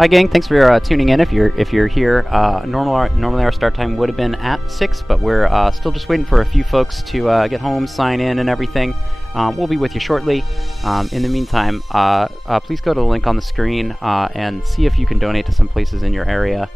Hi, gang. Thanks for uh, tuning in. If you're if you're here, uh, normal normally our start time would have been at six, but we're uh, still just waiting for a few folks to uh, get home, sign in, and everything. Um, we'll be with you shortly. Um, in the meantime, uh, uh, please go to the link on the screen and see if you can donate to some places in your area.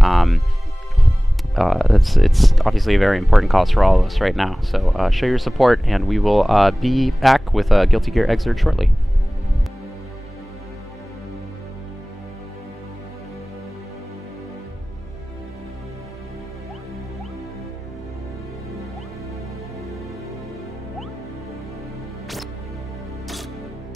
Um, it's it's obviously a very important cause for all of us right now. So show your support, and we will be back with a Guilty Gear Xrd shortly.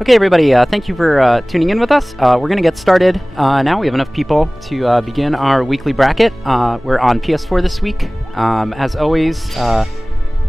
Okay, everybody, uh, thank you for uh, tuning in with us. Uh, we're going to get started uh, now. We have enough people to uh, begin our weekly bracket. Uh, we're on PS4 this week. Um, as always,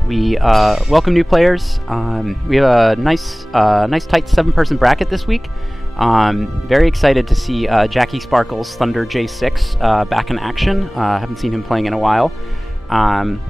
we welcome new players. Um, we have a nice, nice tight seven-person bracket this week. Um, very excited to see Jackie Sparkles Thunder J6 back in action. haven't seen him playing in a while. Um,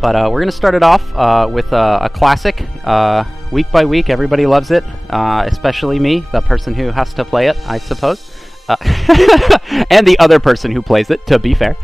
But uh, we're going to start it off uh, with uh, a classic. Uh, week by week, everybody loves it, uh, especially me, the person who has to play it, I suppose. Uh, and the other person who plays it, to be fair.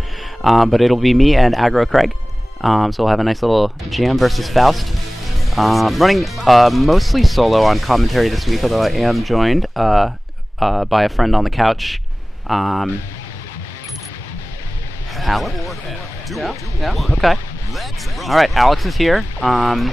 Um, but it'll be me and Aggro Craig. Um, so we'll have a nice little Jam versus Faust. Um, running uh, mostly solo on commentary this week, although I am joined uh, uh, by a friend on the couch. Um, Alex? Yeah, yeah, okay. All right, Alex is here, um,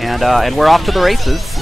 and uh, and we're off to the races.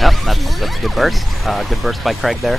Yep, that's that's a good burst. Uh, good burst by Craig there.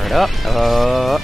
Right up. Uh,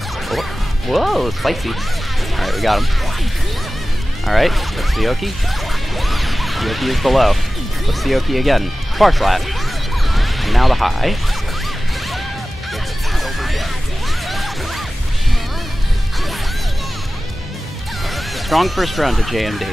whoa, spicy. All right, we got him. All right, that's Yoki. Yoki is below. Let's see Yoki again. Far slap. And now the high. Strong first round to JMD.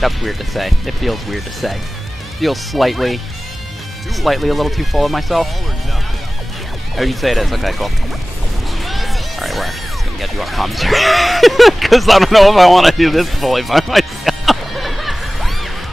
That's weird to say. It feels weird to say. Feels slightly, slightly a little too full of myself. Oh, you'd say it is. Okay, cool. Alright, we're actually just gonna get you on commentary. Because I don't know if I want to do this fully by myself.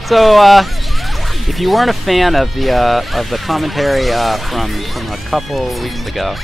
so, uh, if you weren't a fan of the uh, of the commentary uh, from from a couple weeks ago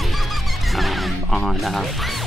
um, on uh,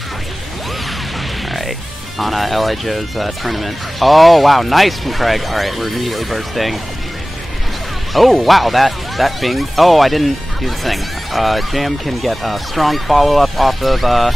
on uh, Li Joe's uh, tournament. Oh wow, nice from Craig. All right, we're immediately bursting. Oh wow, that that binged. Oh, I didn't do the thing. Uh, Jam can get a strong follow up off of uh,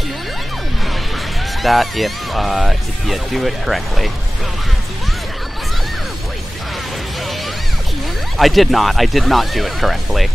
that if uh, if you do it correctly. I did not. I did not do it correctly.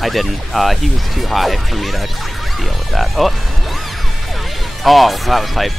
I didn't. Uh, he was too high for me to deal with that. Oh. Oh, that was hype.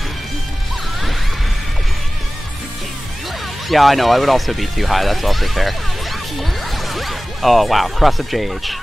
Yeah, I know. I would also be too high. That's also fair. Oh, wow. Cross up JH.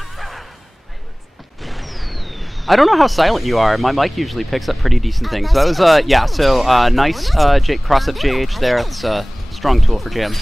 I don't know how silent you are. My mic usually picks up pretty decent things. So that was, uh, yeah, so, uh, nice, uh, J cross up JH there. It's a strong tool for Jam.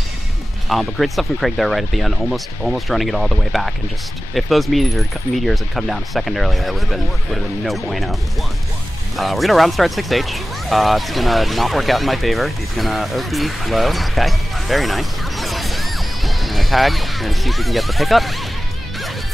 Um, but great stuff from Craig there right at the end, almost almost running it all the way back, and just if those meteor, meteors had come down a second earlier, it would have been would have been no bueno. Uh, we're gonna round start 6H. Uh, it's gonna not work out in my favor. He's gonna Oki low. Okay, very nice. We're gonna tag. Gonna see if we can get the pickup.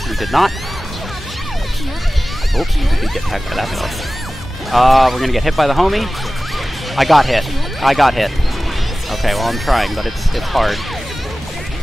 We did not. Oops, we did get tagged by that though. Uh, we're gonna get hit by the homie. I got hit. I got hit. Okay, well I'm trying, but it's it's hard.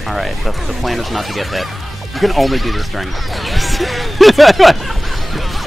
All right, the, the plan is not to get hit. You can only do this during.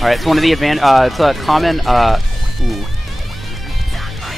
All right, it's one of the advan. Uh, it's a common. Uh, ooh.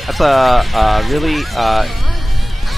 That's a, a really uh,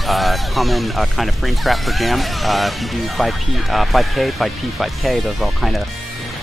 uh, common uh, kind of frame trap for Jam. Uh, if you do 5P, 5K, 5P, 5K, those all kind of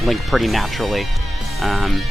link pretty naturally. Um,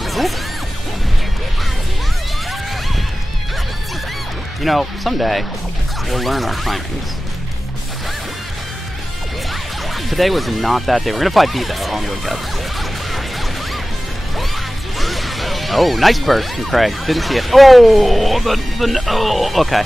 nothing. You know, someday we'll learn our timings. Today was not that day. We're gonna fight B though on the wake up. Oh, nice burst from Craig. Didn't see it. Oh, the the oh. Okay.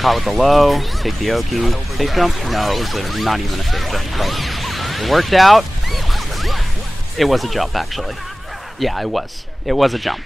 Caught with the low. Take the Oki. Safe jump? No, it was a, not even a safe jump. But it worked out. It was a jump actually. Yeah, it was. It was a jump.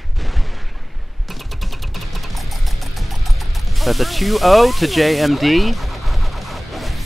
It's a 2-0 to JMD.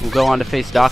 We'll go on to face. Straight.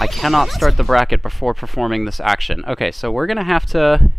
I cannot start the bracket before performing this action. Okay, so we're gonna have to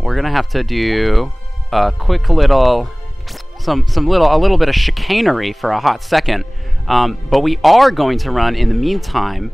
we're gonna have to do a quick little some some little a little bit of chicanery for a hot second. Um, but we are going to run in the meantime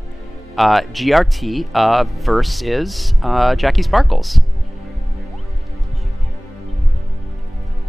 uh, GRT uh, versus uh, Jackie Sparkles.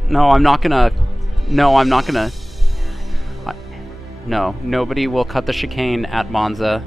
No, I'm not gonna. No, I'm not gonna. No, nobody will cut the chicane at Monza.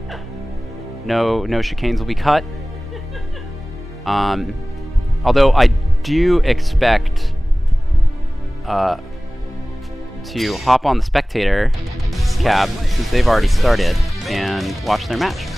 No, no chicanes will be cut. Um, although I do expect uh, to hop on the spectator cab since they've already started and watch their match.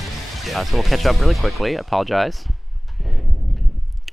Uh, so we'll catch up really quickly. I apologize.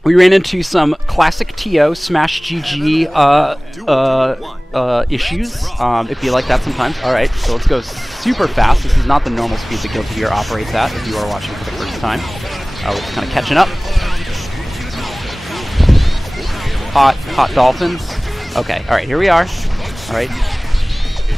We ran into some classic TO Smash GG uh, uh, uh, issues, um, if you like that sometimes. Alright, so let's go super fast. This is not the normal speed that Guilty Gear operates at if you are watching for the first time. Uh, we're kind of catching up. Hot, hot dolphins. Okay, alright, here we are. Alright,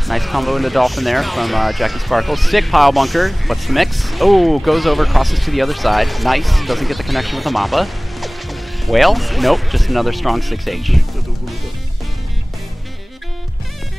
Nice combo into Dolphin there from uh, Jackie Sparkle. Sick pile bunker. What's the mix? Oh, goes over, crosses to the other side. Nice. Doesn't get the connection with the Mappa. Whale? Nope, just another strong 6H.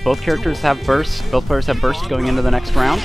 Both characters have burst. Both players have burst going into the next round.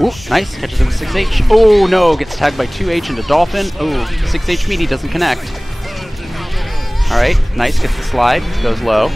Ooh, nice. Catches it with 6H. Oh, no. Gets tagged by 2H into Dolphin. Oh, 6H meaty doesn't connect. Alright, nice. Gets the slide. Goes low.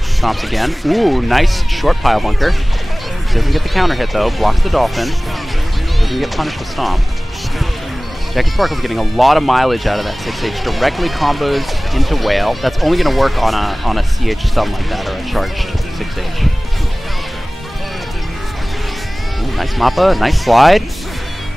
Stomps again. Ooh, nice short pile bunker. Doesn't get the counter hit, though. Blocks the Dolphin. Doesn't get punished with Stomp. Jackie Sparkle's getting a lot of mileage out of that 6H. Directly combos into Whale. That's only going to work on a on a CH stun like that or a charged 6H. Ooh, nice Mappa. Nice slide.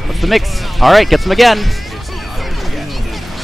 What's the mix? Alright, gets him again.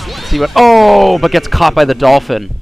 Let's see what... Oh, but gets caught by the Dolphin.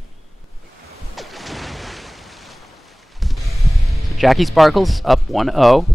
Jackie Sparkles up 1-0.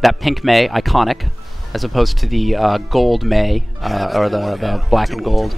That pink May, iconic as opposed to the uh, gold May, uh, or the, the black and gold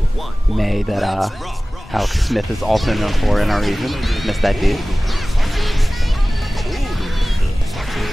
May that uh, Alex Smith is also known for in our region. Missed that dude.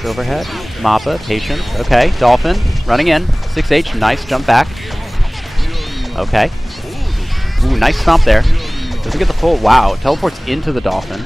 Overhead. Mappa, patience. Okay, Dolphin, running in. 6H, nice jump back. Okay. Ooh, nice stomp there. Doesn't get the full. Wow, teleports into the Dolphin.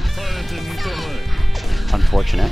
Unfortunate.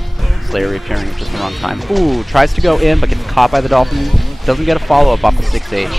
Slayer reappearing at just the wrong time. Ooh, tries to go in, but gets caught by the Dolphin. Doesn't get a follow-up off the 6H.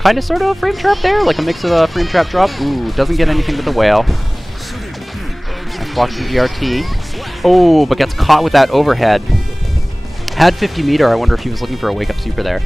Kind of sort of a frame trap there, like a mix of a frame trap drop. Ooh, doesn't get anything with the whale. Nice block from GRT. Oh, but gets caught with that overhead. Had 50 meter, I wonder if he was looking for a wake-up super there.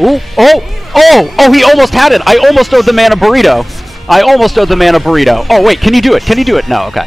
Ooh, oh, oh, oh, he almost had it. I almost owed the man a burrito. I almost owed the man a burrito. Oh, wait, can you do it? Can you do it? No, okay.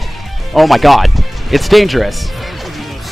Oh my god. It's dangerous.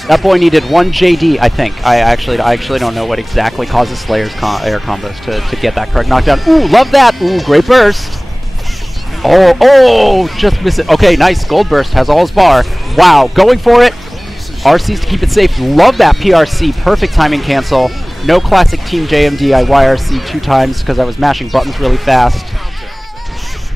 That boy needed one JD, I think. I actually I actually don't know what exactly causes Slayer's com air combos to, to get that correct knockdown. Ooh, love that! Ooh, great burst! Oh, oh, just miss it. Okay, nice. Gold burst has all his bar. Wow, going for it. RCs to keep it safe. Love that PRC. Perfect timing cancel. No classic Team JMD. I YRC two times because I was mashing buttons really fast.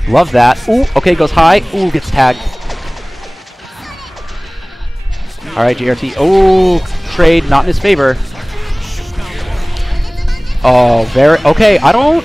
Love that. Ooh, okay, goes high. Ooh, gets tagged. Alright, GRT. Oh, trade, not in his favor. Oh, very... Okay, I don't...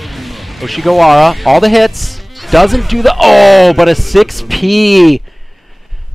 Oshigawara, all the hits. Doesn't do the... Oh, but a 6P.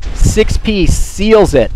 6P seals it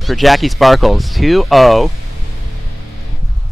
for Jackie Sparkles. 2-0.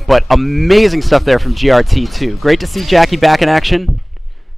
But amazing stuff there from GRT, too. Great to see Jackie back in action.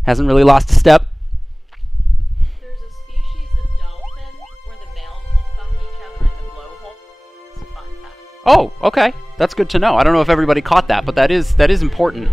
Hasn't really lost a step. Oh, okay. That's good to know. I don't know if everybody caught that, but that is that is important.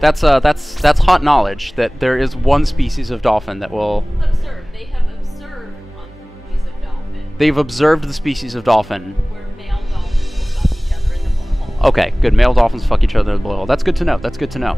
That's uh that's that's hot knowledge that there is one species of dolphin that will Observe. They have observed one species of dolphin they've observed the species of dolphin. where male dolphins fuck each other in the blowhole. Okay, good. Male dolphins fuck each other in the blowhole. That's good to know. That's good to know.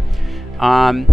Um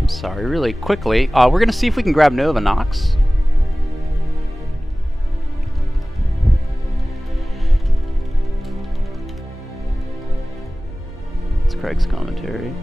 I'm sorry, really quickly. Uh, we're gonna see if we can grab Nova Nox. Craig's commentary.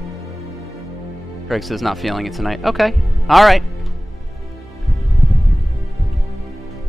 Craig says not feeling it tonight. Okay. Alright.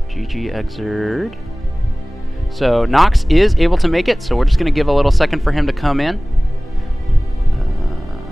GG Xrd. So Nox is able to make it, so we're just going to give a little second for him to come in. Uh,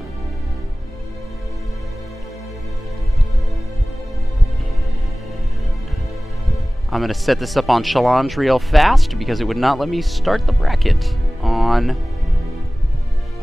I'm going to set this up on Challenge real fast because it would not let me start the bracket on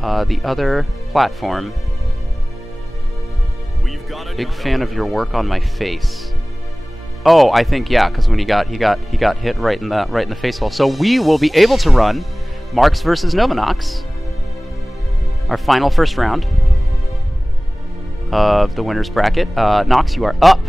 uh, the other platform. We've got Big fan of your work on my face. Oh, I think yeah, because when he got he got he got hit right in the right in the face hole. So we will be able to run Marks versus Novanox, our final first round of the winners bracket. Uh, Nox, you are up.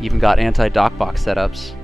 Even got anti-dockbox setups.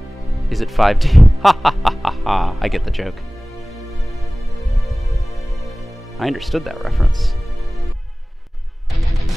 Is it 5D? Ha ha ha ha ha! I get the joke. I understood that reference.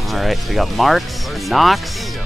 Alright, so we got Marks Knox.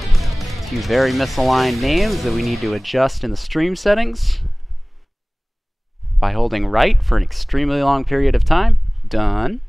Two very misaligned names that we need to adjust in the stream settings by holding right for an extremely long period of time. done.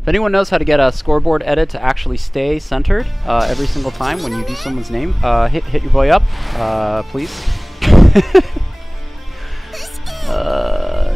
If anyone knows how to get a scoreboard edit to actually stay centered uh, every single time when you do someone's name, uh, hit hit your boy up, uh, please.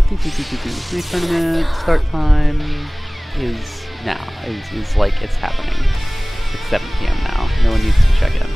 -doo -doo -doo -doo. Free tournament start time is now. Is like it's happening. It's 7 p.m. now. No one needs to check in.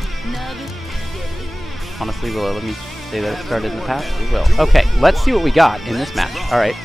Honestly, will let me say that it started in the past? We will. Okay, let's see what we got in this match. All right.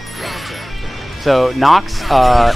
So Nox, uh,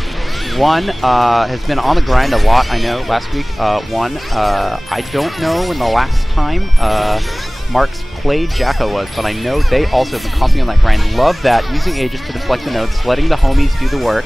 one uh, has been on the grind a lot. I know. Last week, uh, one. Uh, I don't know when the last time uh, Marks played Jack-O was, but I know they also have been constantly on that grind. Love that. Using Aegis to deflect the notes, letting the homies do the work.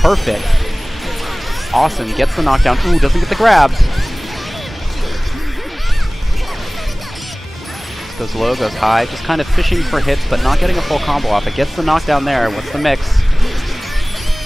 Perfect. Awesome. Gets the knockdown. Ooh, doesn't get the grabs. Goes low, goes high. Just kind of fishing for hits, but not getting a full combo off. It gets the knockdown there. What's the mix?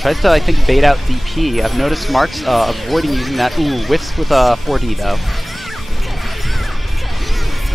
Tries to, I think, bait out DP. I've noticed Marks uh, avoiding using that. Ooh, whiffs with a 4D, though.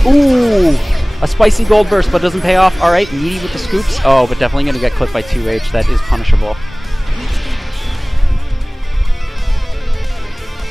Ooh! A spicy gold burst, but doesn't pay off. Alright, Needy with the scoops. Oh, but definitely going to get clipped by 2H. That is punishable.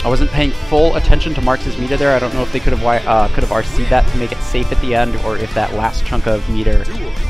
I wasn't paying full attention to Marks' meter there. I don't know if they could have uh, could have RC'd that to make it safe at the end, or if that last chunk of meter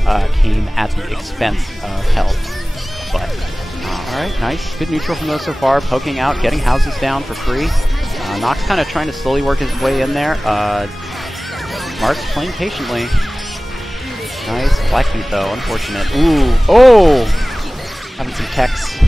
uh, came at the expense of health. But uh, all right, nice, good neutral from those so far. Poking out, getting houses down for free. Uh, Nox kind of trying to slowly work his way in there. Marks playing patiently. Nice, Blackbeat though, unfortunate. Ooh, oh, having some techs.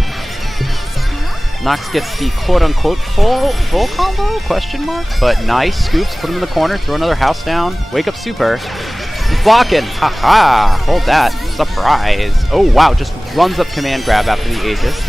Nox gets the quote-unquote full full combo question mark, but nice scoops. Put him in the corner. Throw another house down. Wake up super. He's blocking. Haha. -ha. Hold that. Surprise. Oh wow. Just runs up command grab after the Aegis.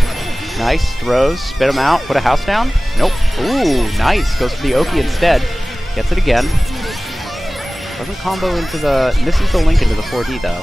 Nice throws. Spit him out. Put a house down. Nope. Ooh, nice. Goes for the Oki instead. Gets it again. Doesn't combo into the. Misses the link into the 4D though.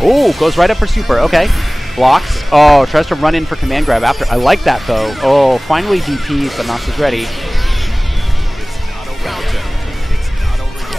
Oh, goes right up for super. Okay. Blocks. Oh, tries to run in for command grab after. I like that, though. Oh, finally DPs, but is ready.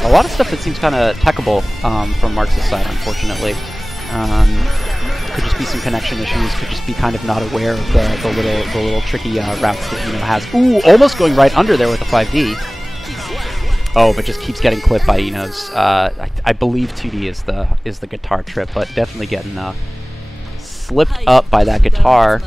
A lot of stuff that seems kind of techable um, from Marks' side, unfortunately. Um, could just be some connection issues. Could just be kind of not aware of the, the little the little tricky uh, routes that you know has. Ooh, almost going right under there with the 5D. Oh, but just keeps getting clipped by I-No's. Uh, I, I, believe 2D is the is the guitar trip, but definitely getting uh, slipped up by that guitar.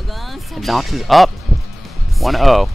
And Nox is up. 1-0.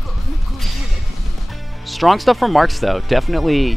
Strong stuff from Marks, though. Definitely,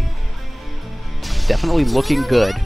definitely looking good.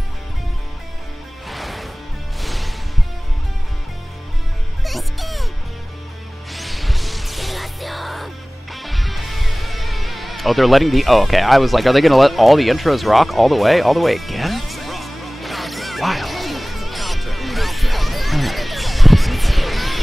Oh, they're letting the... Oh, okay. I was like, are they going to let all the intros rock all the way? All the way again? Wild.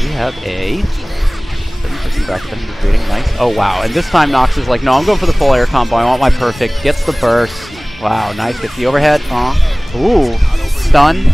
We have a 30% bracket that creating. Nice. Oh, wow. And this time Nox is like, no, I'm going for the full air combo. I want my perfect. Gets the burst. Wow, nice. Gets the overhead. Uh, ooh. Stun.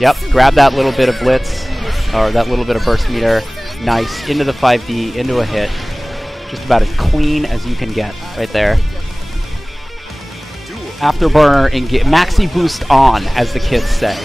Yep. Grab that little bit of blitz. Or that little bit of burst meter. Nice. Into the 5D. Into a hit. Just about as clean as you can get right there. Afterburner and get maxi boost on, as the kids say.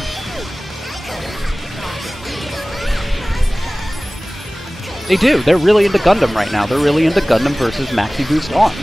They do. They're really into Gundam right now. They're really into Gundam versus Maxi Boost on.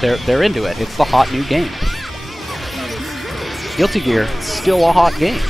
They're they're into it. It's the hot new game. Guilty Gear, still a hot game.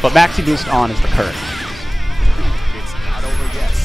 But Maxi Boost on is the current.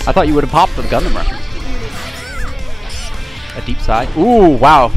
I thought you would have popped the Gundam reference. A deep side. Ooh, wow.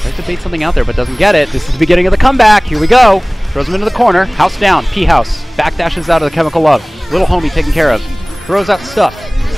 Tries to bait something out there, but doesn't get it. This is the beginning of the comeback. Here we go. Throws him into the corner. House down. P house. Backdashes out of the chemical love. Little homie taken care of. Throws out stuff.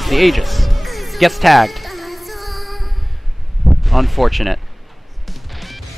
The Aegis. Gets tagged. Unfortunate.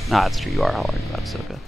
Nah, that's true. You are hollering. So good.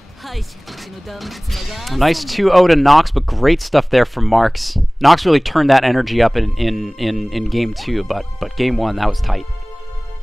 Nice 2-0 to Nox, but great stuff there from Marks. Nox really turned that energy up in, in, in, in game two, but but game one, that was tight.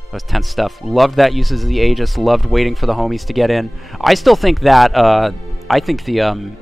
That was tense stuff. Loved that uses of the Aegis. Loved waiting for the homies to get in. I still think that, uh, I think the, um,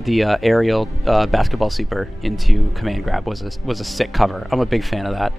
the uh, aerial uh, basketball super into command grab was a, was a sick cover. I'm a big fan of that.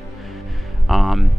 Um,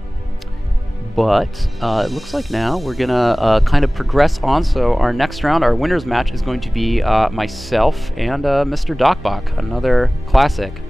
But uh, it looks like now we're gonna uh, kind of progress on. So our next round, our winners match, is going to be uh, myself and uh, Mr. Docbach, another classic.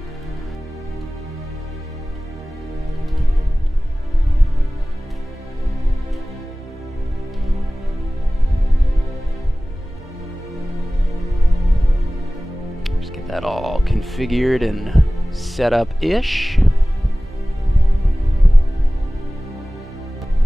That all configured and set up ish.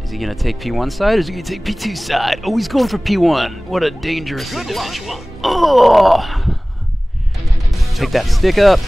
Is he gonna take P1 side or is he gonna take P2 side? Oh, he's going for P1. What a dangerous individual. Oh! Take that stick up.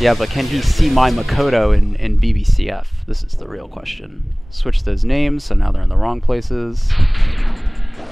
Yeah, but can he see my Makoto in, in BBCF? This is the real question. Switch those names, so now they're in the wrong places.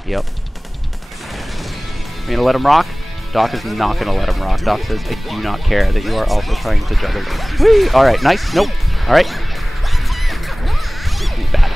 Yep. You gonna let him rock? Doc is not gonna let him rock. Doc says, I do not care that you are also trying to juggle. Whee! Alright, nice. Nope. Alright. Bad.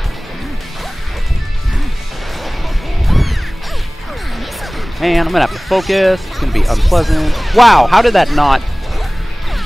Man, I'm gonna have to focus. It's gonna be unpleasant. Wow, how did that not...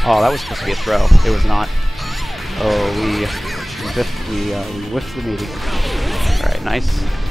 Oh, that was supposed to be a throw. It was not. Oh, we we we, uh, we whiffed the meeting. Alright, nice.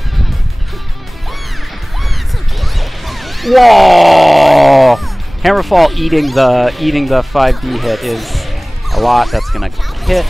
Whoa! Hammerfall eating the eating the 5D hit is a lot. That's gonna hit.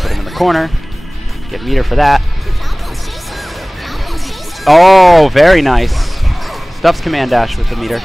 Put him in the corner. Get meter for that. Oh, very nice. Stuffs command dash with the meter.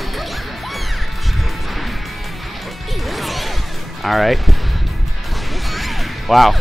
Alright. Wow.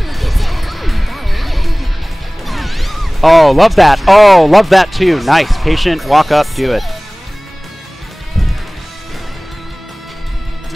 Oh, love that. Oh, love that too. Nice. Patient, walk up, do it.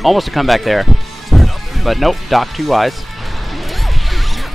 Almost a comeback there. But nope, Doc too wise.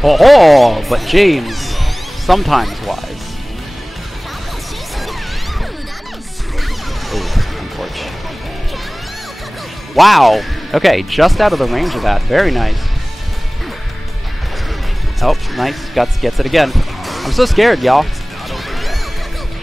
Oh, oh, but James, sometimes wise. Oh. Wow. Okay, just out of the range of that. Very nice. Oh, nice. Guts gets it again. I'm so scared, y'all.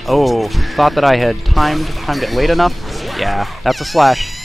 Oh, thought that I had timed timed it late enough. Yeah, that's a slash.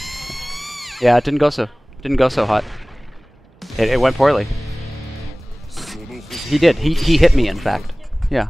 Yeah, it didn't go so didn't go so hot. It, it went poorly. He did. He he hit me, in fact. Yeah.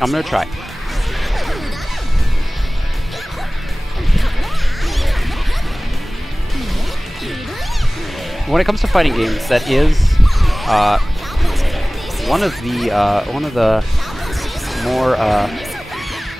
I'm gonna try. When it comes to fighting games, that is uh, one of the uh, one of the more uh,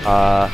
uh,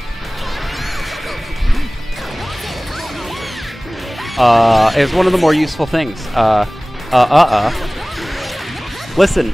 uh, is one of the more useful things. Uh, uh, uh, uh. Listen,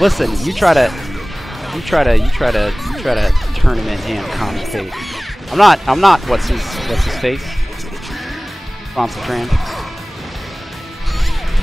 listen. You try to you try to you try to you try to turn tournament and commentate. I'm not I'm not what's his what's his face? Tran.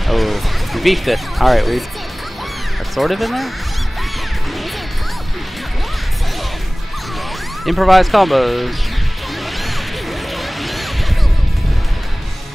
Oh, we beefed it. Alright, we that's sort of in there? Improvised combos.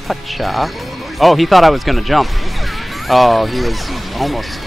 Pacha. Oh, he thought I was gonna jump. Oh, he was almost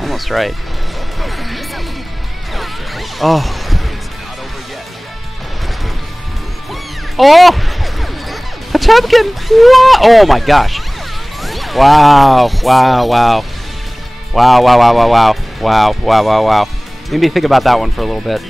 almost right. Oh. Oh! Potemkin! What? Oh my gosh. Wow, wow, wow. Wow, wow, wow, wow, wow. Wow, wow, wow, wow. Made me think about that one for a little bit.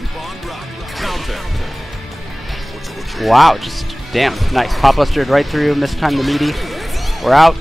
Wow, just damn. Nice. Pop bustered right through, mistimed the meaty. We're out.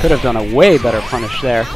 Could have done a way better punish there.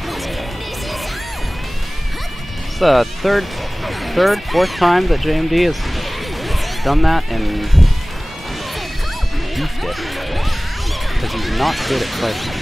It's the third, third, fourth time that JMD has done that and beefed it. Because he's not good at fighting.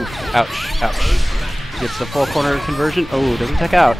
Oof, ouch, ouch. Gets the full corner conversion. Oh, doesn't tech out.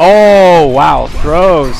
Oh, wow, throws.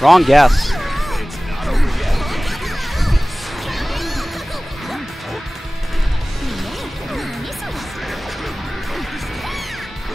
Wrong guess.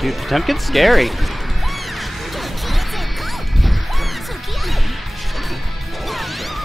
Dude, Potemkin's scary.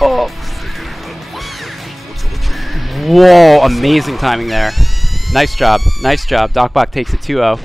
Oh. Whoa, amazing timing there. Nice job. Nice job. Docbot takes it 2-0.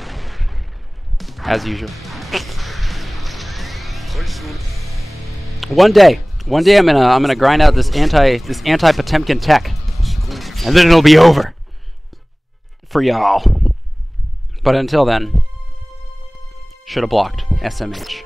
As usual. One day. One day I'm gonna I'm gonna grind out this anti this anti Potemkin tech. And then it'll be over. For y'all. But until then, should have blocked SMH.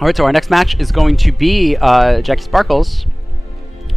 All right, so our next match is going to be uh, Jackie Sparkles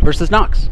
versus Nox.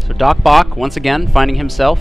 So Doc Bach, once again, finding himself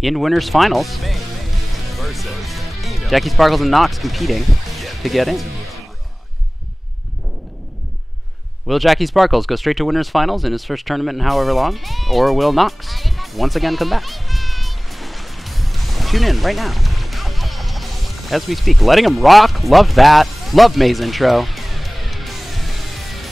in winners finals. Jackie Sparkles and Nox competing to get in. Will Jackie Sparkles go straight to winners finals in his first tournament in however long? Or will Nox once again come back? Tune in right now. As we speak. Letting him rock. Love that. Love May's intro.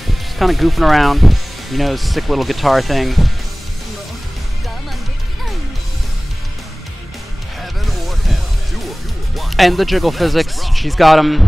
Just kind of goofing around. You know, sick little guitar thing. Heaven or hell. Duel. One. And the jiggle physics. She's got him.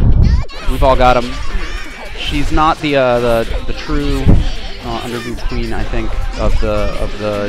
We've all got him. She's not the uh, the the true uh, Queen, I think, of the of the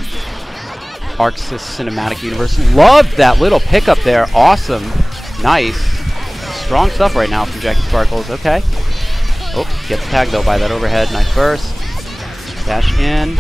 ArcSys cinematic universe. Love that little pickup there. Awesome. Nice. Strong stuff right now from Jackie Sparkles. Okay. Oh, gets tagged though by that overhead. Nice burst. Dash in.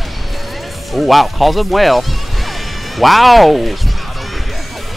Oh wow, calls him whale. Wow.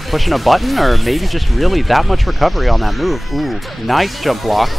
Pushing a button or maybe just really that much recovery on that move. Ooh, nice jump block.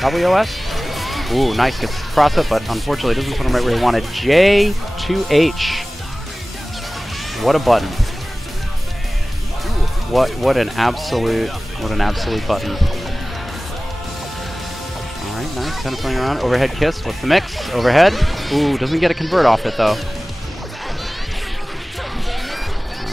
Probably OS. Ooh, nice. Gets cross up, but unfortunately doesn't put him right where he wanted. J2H. What a button. What what an absolute what an absolute button. Alright, nice. Kind of playing around. Overhead kiss. What's the mix? Overhead. Ooh, doesn't get a convert off it though.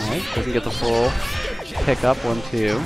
Alright, doesn't get the full pick up. One, two.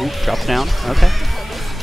Ooh, drops down. Okay.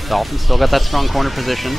Dolphin still got that strong corner position.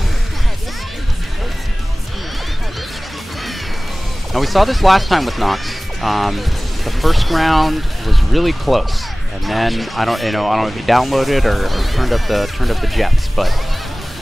Now we saw this last time with Nox. Um, the first round was really close, and then I don't, you know, I don't know if he downloaded or, or turned up the turned up the jets, but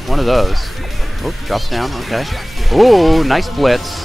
one of those. Oh, drops down. Okay. Ooh, nice blitz.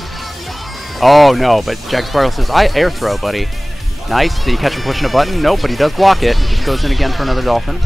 Oh no, but Jack Sparkle says, "I air throw, buddy." Nice. Did you catch him pushing a button? Nope, but he does block it. He just goes in again for another dolphin.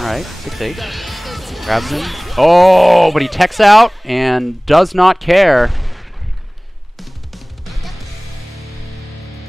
Alright, 6-8. Grabs him. Oh, but he techs out and does not care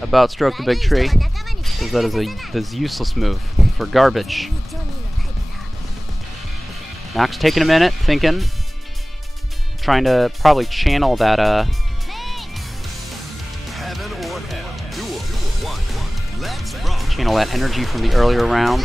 about Stroke the Big Tree. Says that is a this useless move for garbage. Max taking a minute, thinking. Trying to probably channel that uh channel that energy from the earlier round.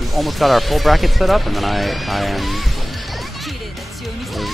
We've almost got our full bracket set up, and then I, I am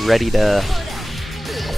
ready to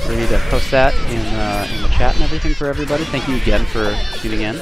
ready to post that in uh, in the chat and everything for everybody. Thank you again for tuning in.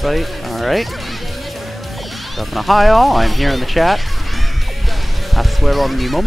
Site. All right. Up in all. I'm here in the chat. I swear on minimum.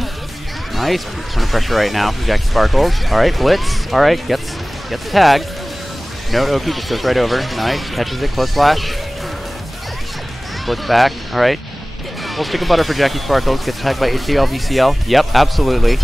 Nice. Ton of pressure right now from Jackie Sparkles. Alright, Blitz. Alright, gets gets tagged. No Oki just goes right over. Nice. Catches it, close slash. Blitz back. Alright. Full stick of butter for Jackie Sparkles. Gets tagged by HCL VCL. Yep, absolutely.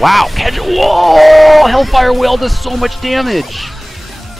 Wow, catch it. Whoa! Hellfire Whale does so much damage.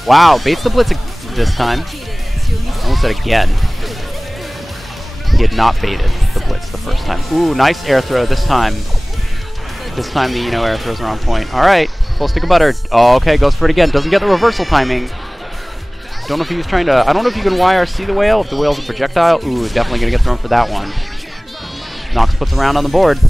Wow, baits the Blitz this time. Almost said again. He had not baited blitz the first time. Ooh, nice air throw this time. This time the you know air throws are on point. All right, full stick of butter. Oh, okay, goes for it again. Doesn't get the reversal timing. Don't know if he was trying to. I don't know if you can YRC the whale. If the whale's a projectile, ooh, definitely gonna get thrown for that one. Nox puts a round on the board.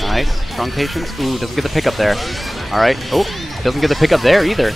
Nice, strong patience. Ooh, doesn't get the pickup there. All right. Oh, doesn't get the pickup there either.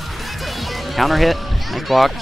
Counter hit. Nice block.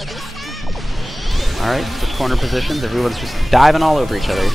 Alright, switch corner positions. Everyone's just diving all over each other.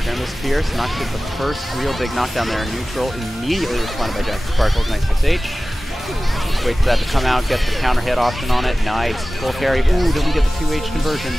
Scrambles fierce. Knocks the first real big knockdown there. Neutral immediately responded by Jack Sparkles. Nice 6H. Waits for that to come out. Gets the counter hit option on it. Nice. Full carry. Ooh, doesn't get the 2H conversion.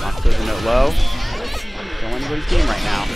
Nox goes a note low. Don't anybody's game right now.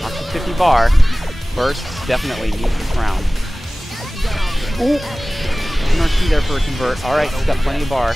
Nox with 50 bar. Bursts definitely needs the crown. Ooh. NRC there for a convert. Alright, he's got plenty of bar.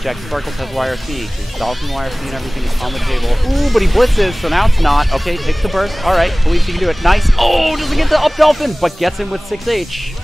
Jack Sparkles has YRC. His Dolphin YRC and everything is on the table. Ooh, but he blitzes, so now it's not. Okay, takes the burst. Alright, believes he can do it. Nice. Oh, doesn't get the up Dolphin, but gets him with 6H.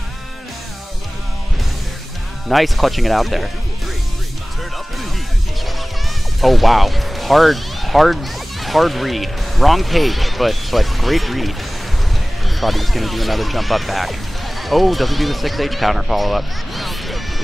Nice clutching it out there. Up. Oh, wow. Hard, hard, hard read. Wrong page, but, but great read. Thought he was going to do another jump up back. Oh, doesn't do the 6H counter follow-up.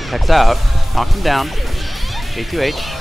Checks out. Knocks him down. J2H.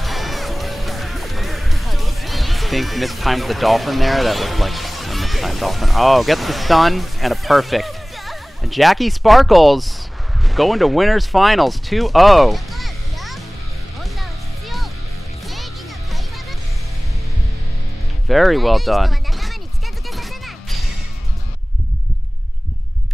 think mistimed the dolphin there. That looked like a mistimed dolphin. Oh, gets the stun and a perfect. And Jackie Sparkles going to winners finals 2-0. Very well done.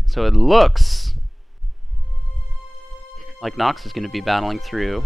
So it looks like Nox is going to be battling through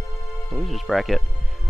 the loser's bracket.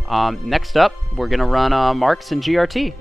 Um, next up, we're going to run uh, Marks and GRT.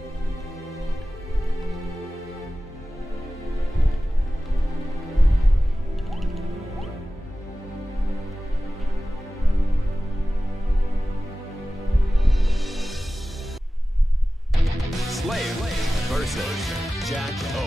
Jack O.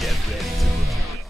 Get ready to.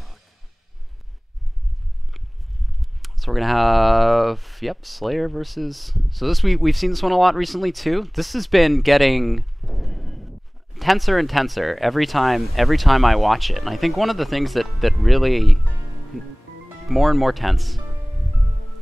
So we're gonna have yep Slayer versus. So this we we've seen this one a lot recently too. This has been getting tenser and tenser every time every time I watch it. And I think one of the things that that really more and more tense.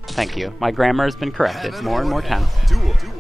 Thank you. My grammar has been corrected. More and more tense.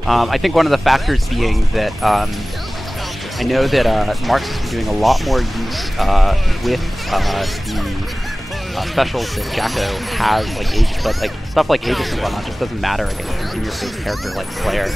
Um, I think one of the factors being that um, I know that uh, Marks has been doing a lot more use uh, with uh, the uh, specials that Jack-O has, like Aegis, but like stuff like Aegis and whatnot just doesn't matter against a your face character like Slayer.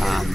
Um,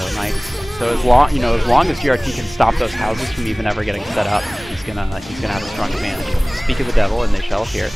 so nice. So as long you know, as long as GRT can stop those houses from even ever getting set up, he's gonna he's gonna have a strong advantage. Speak of the devil, and they shall appear.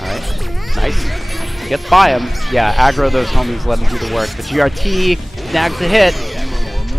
All right, nice. Gets by him. Yeah, aggro those homies, let him do the work. The GRT snags the hit.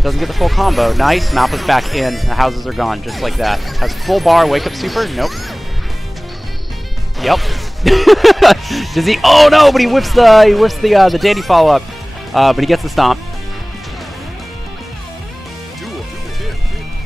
Doesn't get the full combo. Nice. Mappa's back in. The houses are gone, just like that. Has full bar. Wake up super. Nope. Yep. Does he? Oh no! But he whips the he whips the uh, the dandy follow up. Uh, but he gets the stomp. Duel.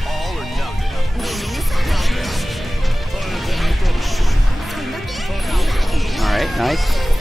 All or nothing. All right, nice.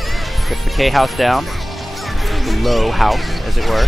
Gets the K house down. The low house, as it were.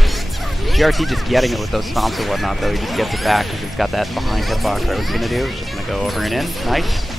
GRT just getting it with those stomps and whatnot, though. He just gets it back because it's got that behind hitbox. Right, what's he gonna do? He's just gonna go over and in. Nice.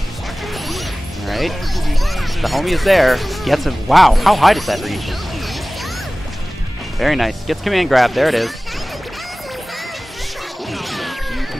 All right. The homie is there. Gets him. Wow, how high does that reach? Very nice. Gets command grab. There it is.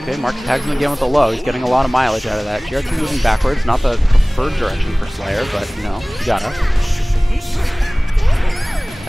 Okay, Mark tags him again with the low. He's getting a lot of mileage out of that. GRT moving backwards. Not the preferred direction for Slayer, but, you know, you gotta.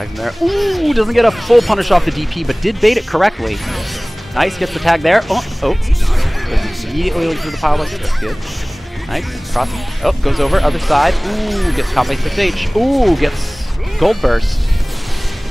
Him there. Ooh, doesn't get a full punish off the DP, but did bait it correctly. Nice, gets the tag there. Oh, oh. Immediately through the pile That's good. Nice. Cross. Oh, goes over. Other side. Ooh, gets caught by 6H. Ooh, gets Gold Burst.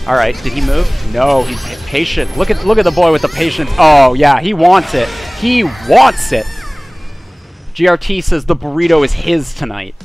All right, did he move? No, he's patient. Look at look at the boy with the patience. Oh yeah, he wants it. He wants it. GRT says the burrito is his tonight.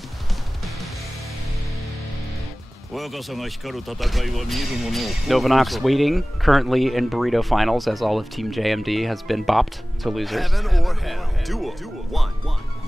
Novanox waiting currently in burrito finals as all of Team JMD has been bopped to losers. Heaven or hell. Duel. One.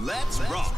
Let's rock.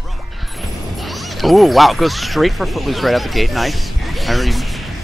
Ooh, wow, goes straight for Footloose right out the gate. Nice. I re-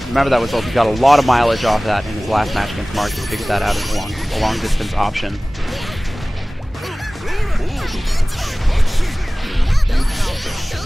remember that was he got a lot of mileage off that in his last match against Mark. He figured that out as a long, a long distance option.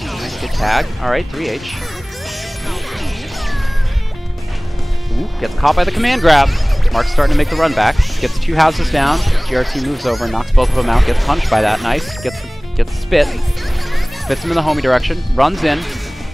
Nice good tag. All right, 3H. Ooh, gets caught by the command grab. Mark's starting to make the run back. Gets two houses down. GRT moves over, knocks both of them out. Gets punched by that. Nice. Gets gets spit. Spits him in the homie direction. Runs in.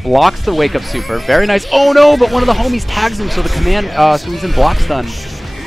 blocks the wake up super. Very nice. Oh no, but one of the homies tags him, so the command, uh, so he's in block stun.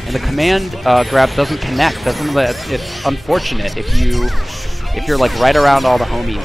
And the command uh, grab doesn't connect. Doesn't let, it's unfortunate if you, if you're like right around all the homies,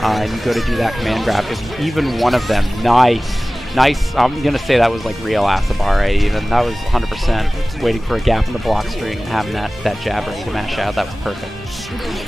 uh, and you go to do that command grab. If even one of them, nice. Nice. I'm gonna say that was like real Asabare even. That was 100% waiting for a gap in the block string and having that that jab ready to mash out. That was perfect.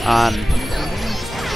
Um,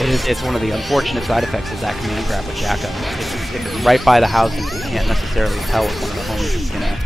it is, it's one of the unfortunate side effects of that command grab with Jack-O. If, it's right by the house, you can't necessarily tell if one of the homies is gonna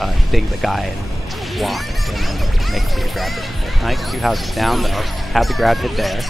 uh, ding the guy and block and then make your grab hit. Nice. Two houses down though. Had the grab hit there.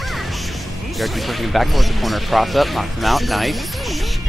Yarky pushing him back towards the corner. Cross up, knocks him out. Nice.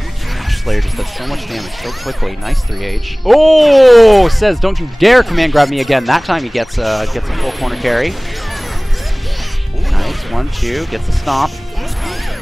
Slayer just does so much damage so quickly. Nice 3H. Oh! Says, don't you dare command grab me again. That time he gets, uh, gets a full corner carry. Nice. One, two. Gets a stomp.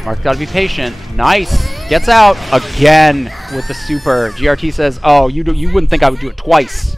Mark's got to be patient. Nice. Gets out again with the super. GRT says, oh, you, do, you wouldn't think I would do it twice.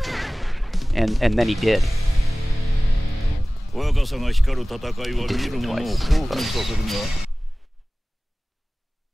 And, and then he did.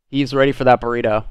He's ready for that burrito.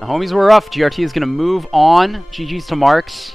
The homies were rough. GRT is going to move on. GG's to Marks.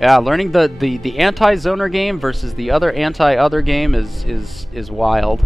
Yeah, learning the, the, the anti-zoner game versus the other anti-other game is, is, is wild.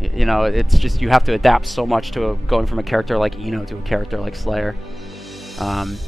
You know, it's just you have to adapt so much to a, going from a character like Eno to a character like Slayer. Um,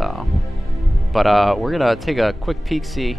oh. But uh, we're going to take a quick peek see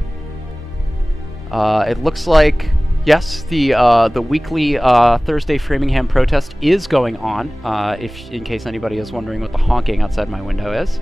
uh, it looks like yes, the uh, the weekly uh, Thursday Framingham protest is going on. Uh, if in case anybody is wondering what the honking outside my window is,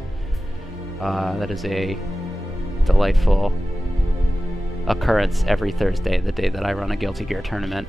uh, that is a delightful occurrence every Thursday, the day that I run a Guilty Gear tournament.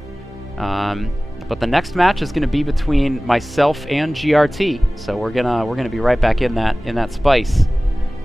Um, but the next match is going to be between myself and GRT, so we're gonna we're gonna be right back in that in that spice,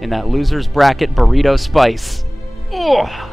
in that losers bracket burrito spice. Ugh.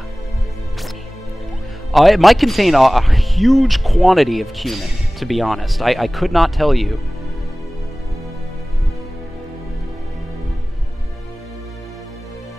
Uh, it might contain a, a huge quantity of cumin, to be honest. I, I could not tell you.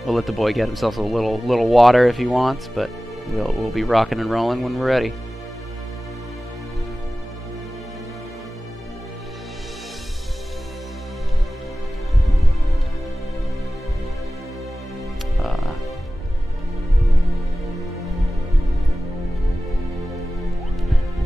We'll let the boy get himself a little little water if he wants, but we'll we'll be rocking and rolling when we're ready.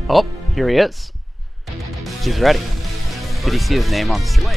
Oh, here he is. He's ready. Did he see his name on the stream?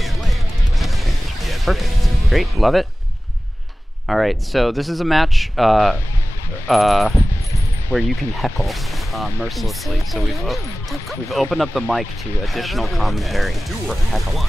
Perfect. Great. Love it. All right. So this is a match uh, uh, where you can heckle uh, mercilessly. So we've o- we've opened up the mic to additional commentary for heckle.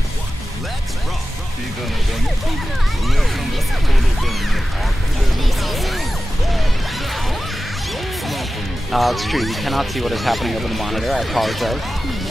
Uh, it's true. You cannot see what is happening over the monitor. I apologize.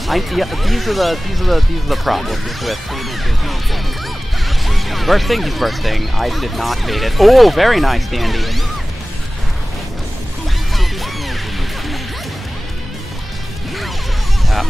I, yeah, these are the these are the these are the problems with bursting. He's bursting. I did not bait it. Oh, very nice, Dandy. Yeah.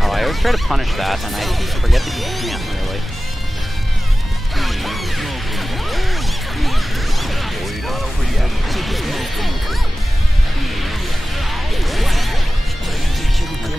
Oh, I always try to punish that, and I forget that you can't really.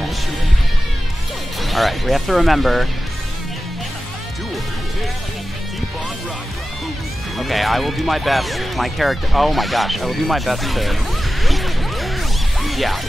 All right, we have to remember. Okay, I will do my best. My character. Oh my gosh, I will do my best to. Yeah.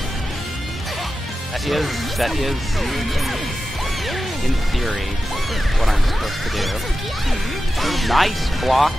That is that is in theory what I'm supposed to do. Nice block.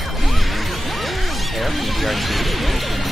There.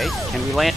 Alright, can we land?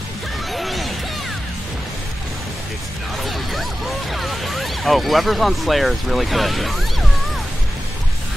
Oh, whoever's on Slayer is really good.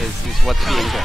Is, is what's being good.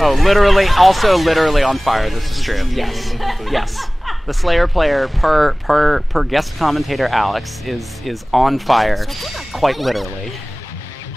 Oh, literally, also literally on fire. This is true. Yes, yes. The Slayer player, per per per guest commentator Alex, is is on fire, quite literally.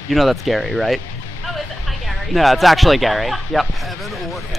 You know that's Gary, right? Gary. No, it's actually Gary. Yep.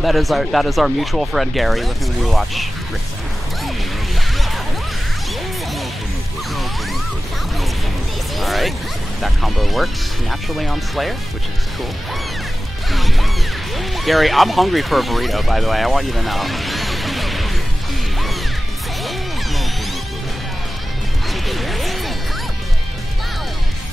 That is our that is our mutual friend Gary, with whom we watch racing. All right, that combo works naturally on Slayer, which is cool. Gary, I'm hungry for a burrito, by the way. I want you to know.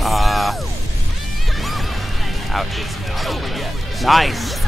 Uh, ouch. Nice.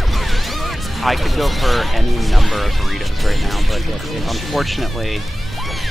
I could go for any number of burritos right now, but it, it, unfortunately,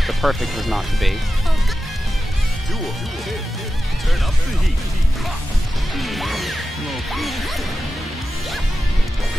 the perfect was not to be. Turn up the heat.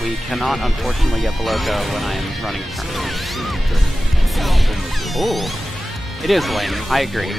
We cannot, unfortunately, get Boloco when I am running a tournament. Ooh. It is lame. I agree.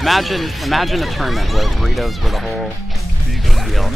Imagine, imagine a tournament where burritos were the whole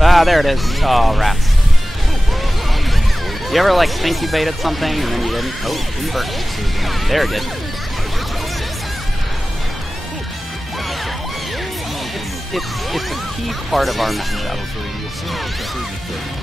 Ah, there it is. Oh, rats. You ever like think you baited something and then you didn't? Oh, invert. There it did. It's, it's, it's a key part of our matchup.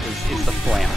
Is, is the flam.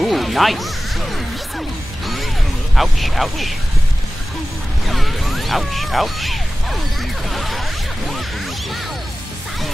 Ooh, nice. Ouch, ouch. Ouch, ouch.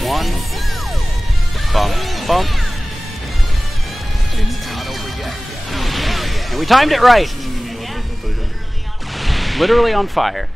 One. Bump, bump. It's not over yet. And we timed it right! Literally on fire.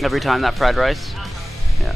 Every time that fried rice? Yeah.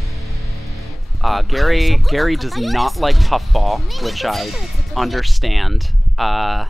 Uh, Gary, Gary does not like puffball, which I understand. Uh,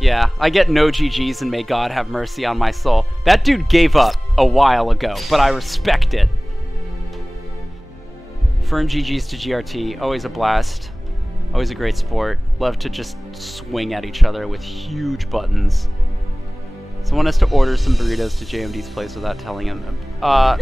yeah, I get no GGs and may God have mercy on my soul. That dude gave up a while ago, but I respect it. Firm GGs to GRT, always a blast. Always a great sport. Love to just swing at each other with huge buttons. Someone has to order some burritos to JMD's place without telling him. Uh,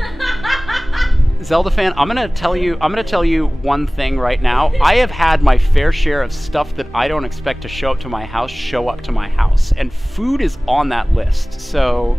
Zelda fan, I'm gonna tell you. I'm gonna tell you one thing right now. I have had my fair share of stuff that I don't expect to show up to my house show up to my house, and food is on that list. So,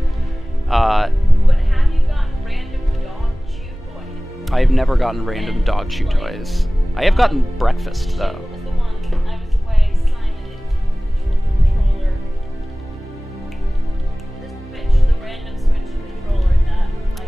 uh, But have you gotten random dog chew toys? I've never gotten random dog chew toys. I have gotten breakfast though.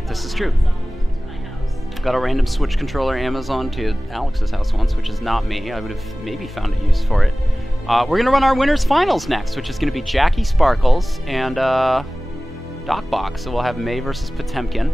This is true. To. Got a random Switch controller Amazon to Alex's house once, which is not me. I would have maybe found a use for it. Uh, we're gonna run our winners finals next, which is gonna be Jackie Sparkles and uh, Docbox. So we'll have May versus Potemkin.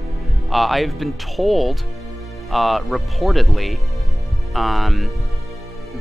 Uh, I have been told, uh, reportedly, um,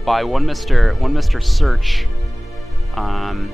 by one Mister one Mister Search, um,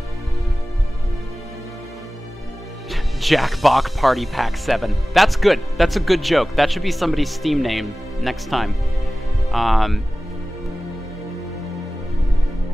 Jackbox Party Pack 7. That's good. That's a good joke. That should be somebody's Steam name next time. Um,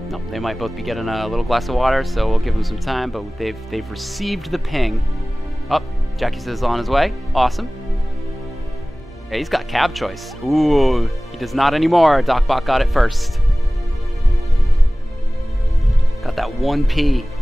no, they might both be getting a little glass of water, so we'll give them some time, but they've they've received the ping. Up, oh, Jackie says on his way. Awesome. Yeah, he's got cab choice. Ooh, he does not anymore. Docbot got it first. Got that 1P will be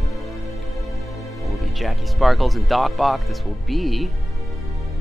Jackie Sparkles and Doc Bach. This will be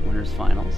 winners finals.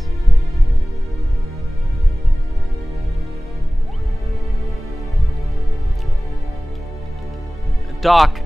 Doc.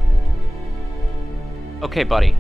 Okay, buddy.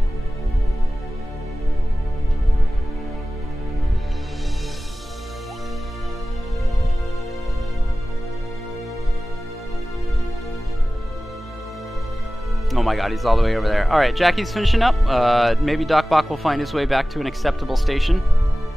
Oh my god, he's all the way over there. Alright, Jackie's finishing up. Uh, maybe Docbach will find his way back to an acceptable station.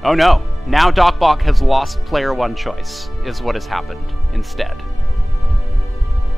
Oh no! Now Docbach has lost player one choice, is what has happened instead.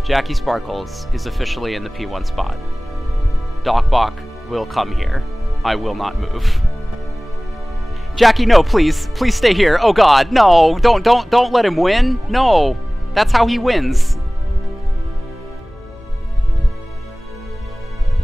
Jackie Sparkles is officially in the P1 spot. Docbach will come here. I will not move. Jackie, no, please. Please stay here. Oh god, no. Don't don't don't let him win. No. That's how he wins.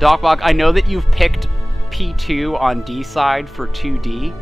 Docbach, I know that you've picked P2 on D side for 2D.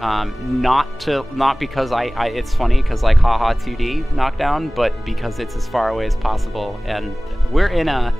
Um, not to not because I, I it's funny because like haha 2D knockdown, but because it's as far away as possible, and we're in a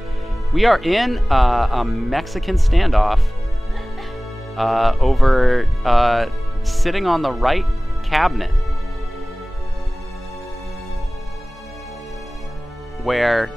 we are in a, a Mexican standoff uh, over uh, sitting on the right cabinet where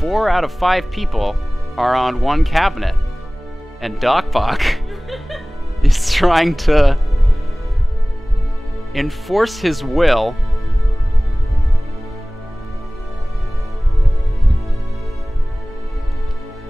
four out of five people are on one cabinet, and Docbach is trying to enforce his will.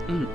Mm.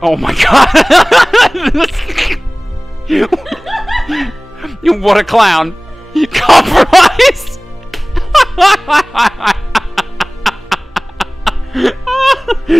Oh my god! what a clown! You compromised!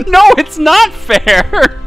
No, it's not fair!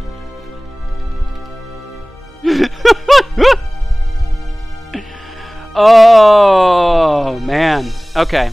oh man. Okay.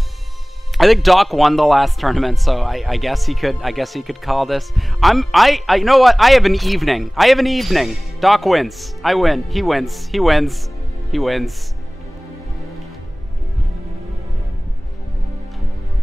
I think Doc won the last tournament, so I, I guess he could. I guess he could call this. I'm. I. I. You know what? I have an evening. I have an evening. Doc wins. I win. He wins. He wins. He wins.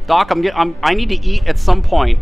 Doc, I'm. get- I'm. I need to eat at some point.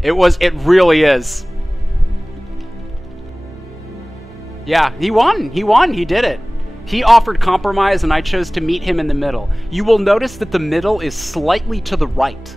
It was. It really is. Yeah, he won. He won. He did it. He offered compromise, and I chose to meet him in the middle. You will notice that the middle is slightly to the right,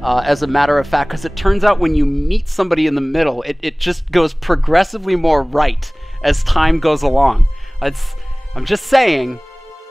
uh, as a matter of fact, because it turns out when you meet somebody in the middle, it, it just goes progressively more right as time goes along. It's, I'm just saying,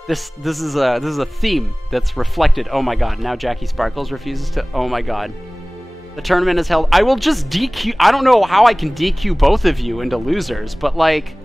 this this is a this is a theme that's reflected. Oh my God! Now Jackie Sparkles refuses to. Oh my God! The tournament is held. I will just DQ. I don't know how I can DQ both of you into losers, but like.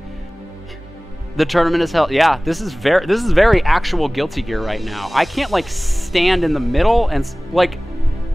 The tournament is held. Yeah, this is very this is very actual Guilty Gear right now. I can't like stand in the middle and like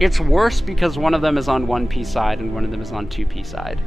it's worse because one of them is on one P side and one of them is on two P side.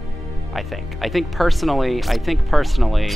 I think. I think personally. I think personally.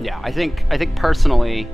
Yeah, I think I think personally.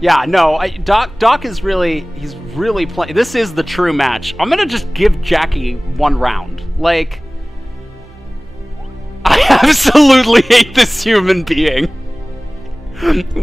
Yeah, no, I, Doc Doc is really he's really playing. This is the true match. I'm gonna just give Jackie one round. Like. I absolutely hate this human being.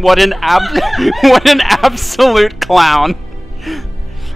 What an ab- what an absolute clown.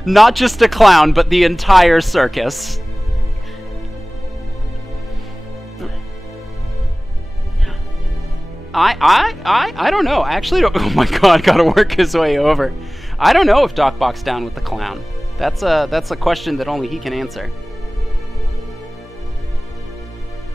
Not just a clown, but the entire circus. I I I I don't know. I actually don't Oh my god, got to work his way over. I don't know if Doc Box down with the clown. That's a that's a question that only he can answer.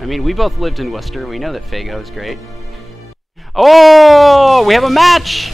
I mean, we both lived in Worcester. We know that Fago is great. Oh, we have a match.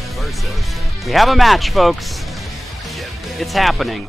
We have a match, folks. It's happening.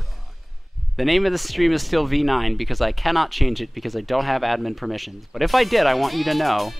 The name of the stream is still V9 because I cannot change it because I don't have admin permissions. But if I did, I want you to know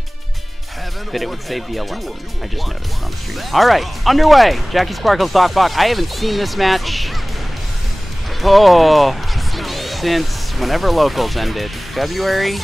that it would say V11. I just noticed on the stream. All right, underway. Jackie Sparkles, Doc Bach. I haven't seen this match. Oh, since whenever locals ended, February,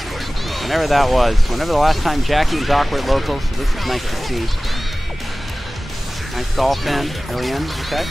whenever that was, whenever the last time Jackie and Doc were locals. So this is nice to see. Nice dolphin, Alien. Okay.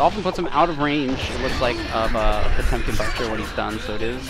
Dolphin puts him out of range, it looks like, of uh, Potemkin Buster, what he's done, so it is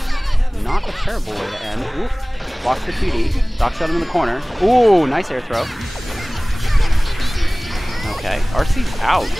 not a terrible way to end. Ooh, blocks the 2D, docks out him in the corner. Ooh, nice air throw. Okay, RC's out.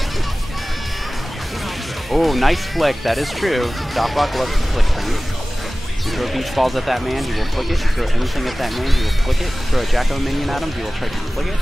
Oh, nice flick, that is true. Docblock loves to flick things. You throw beach balls at that man, he will flick it. You throw anything at that man, he will flick it. You throw a Jack-O minion at him, he will try to flick it.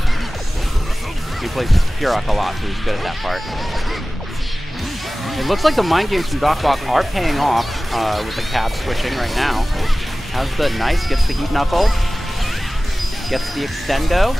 He plays Furok a lot, so he's good at that part. It looks like the mind games from Doc Docblock are paying off uh, with the cab switching right now. Has the nice, gets the heat knuckle, gets the extendo,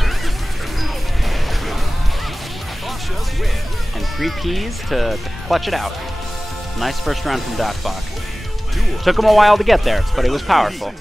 and three Ps to, to clutch it out. Nice first round from Doc Docblock. Took him a while to get there, but it was powerful.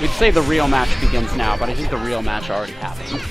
We'd say the real match begins now, but I think the real match already happened.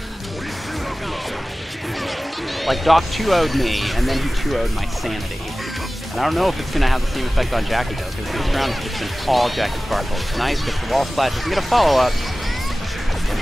Like, Doc 2-0'd me, and then he 2-0'd my sanity. And I don't know if it's going to have the same effect on Jackie, though, because this round has just been all Jackie Sparkles. Nice, gets the wall splash, doesn't get a follow-up.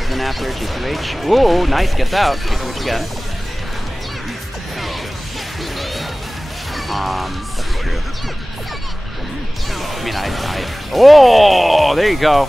Then after, G2H. Ooh, nice, gets out. G2H again. Um, that's true. I mean, I, I... Oh, there you go.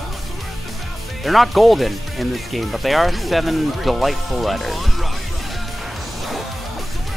They're not golden in this game, but they are seven delightful letters.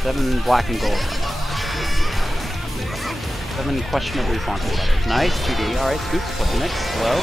Seven black and gold. Seven questionably fonted letters. Nice, 2D. Alright, scoops, flip the mix, slow.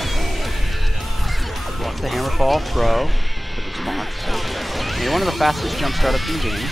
Blocks the hammer fall, throw. rapid response. Made one of the fastest jump startups in the game.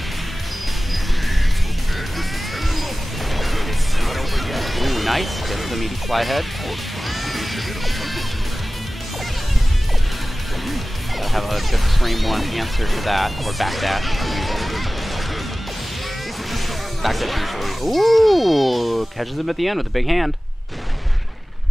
Ooh, nice. Gets the meaty fly head. I'll have a good frame one answer to that, or backdash. Backdash usually. Ooh! Catches him at the end with a big hand.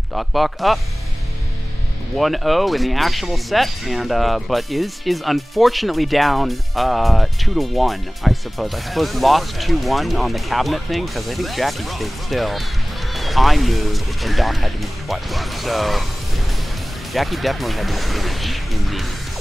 Dogbok up. 1-0 in the actual set, and uh, but is is unfortunately down uh, two to one. I suppose. I suppose lost 2-1 on the cabinet thing because I think Jackie stayed still. I moved, and Doc had to move twice. So Jackie definitely had the advantage in the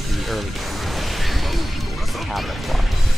in the early game. Cabinet block.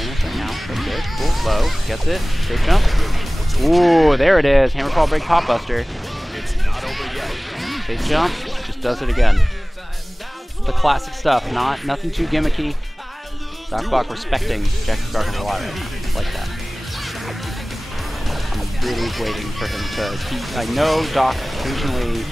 Right now. That's. Cool. Low. Gets it. Straight jump. Ooh, there it is. Hammer fall break pop buster. It's not over yet. Straight jump. Just does it again. The classic stuff. Not nothing too gimmicky. Doc Dogbok respecting Jackie Sparkle a lot like that. I'm really waiting for him to. He, I know Doc occasionally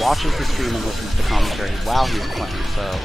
watches the stream and listens to commentary while he's playing, so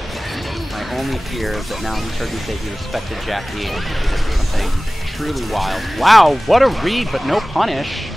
my only fear is that now he's heard me say he respected Jackie and he something truly wild. Wow, what a read, but no punish.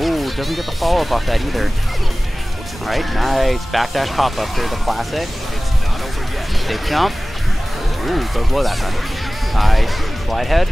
Ooh, doesn't get the follow-up off that either. Alright, nice. Backdash pop buster, the classic. Safe jump. Ooh, goes low that time. Nice. Slide head.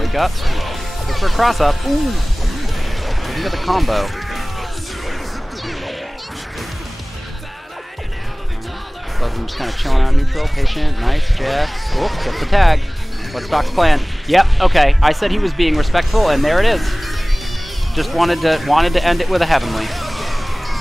Wake up. Goes for a cross up. Ooh! Doesn't get the combo. Doesn't just kind of chilling out neutral. Patient. Nice. Jeff. Oh, gets the tag. What's Doc's plan? Yep, okay. I said he was being respectful, and there it is. Just wanted to wanted to end it with a heavenly.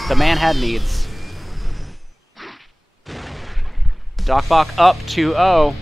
The man had needs. Docbok up 2-0.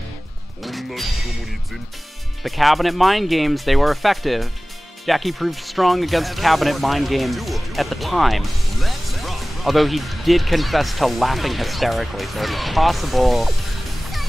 The cabinet mind games, they were effective. Jackie proved strong against cabinet mind games at the time. Although he did confess to laughing hysterically, so it is possible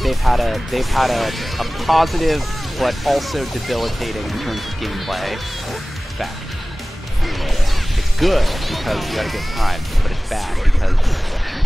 they've had a they've had a, a positive but also debilitating in terms of gameplay effect. It's good because you got a good time, but it's bad because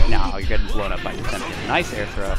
now you're getting blown up by Potemkin. Nice air throw.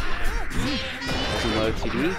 Too low TD.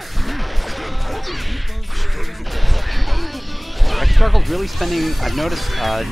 Sparkle's really spending, I've noticed, uh,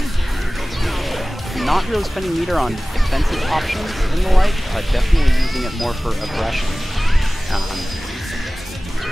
not really spending meter on defensive options and the like, uh, definitely using it more for aggression. Um,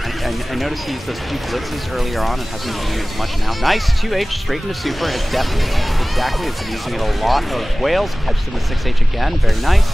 I, I, noticed he used those few blitzes earlier on and hasn't been as much now. Nice 2H straight into super has definitely exactly has been using it a lot of whales. Catches him with 6H again, very nice.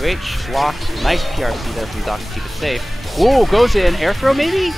2H blocked. Nice PRC there from Doc to keep it safe. Ooh, goes in. Air throw maybe?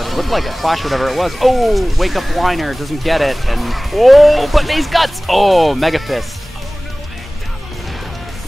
But it looked like a flash, whatever it was. Oh, wake up liner doesn't get it, and oh, but May's guts. Oh, mega fist.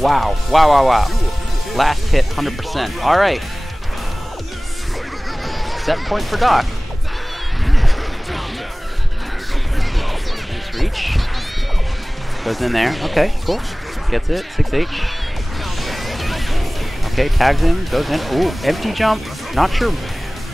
Wow, wow, wow, wow. Last hit, 100%. All right. Set point for Doc. Nice reach. Goes in there. Okay, cool. Gets it. 6H. Okay, tags him. Goes in. Ooh, empty jump. Not sure.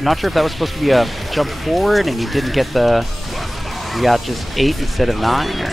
Not sure if that was supposed to be a jump forward and he didn't get the. We got just eight instead of nine, or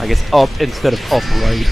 I guess up instead of upright.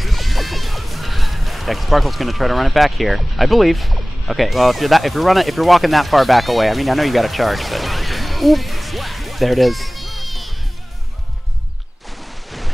Jack Sparkle's gonna try to run it back here, I believe. Okay, well if you're that if you're running if you're walking that far back away, I mean I know you got to charge, but oop, there it is.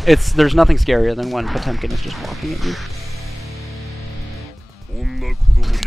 It's there's nothing scarier than when Potemkin is just walking at you.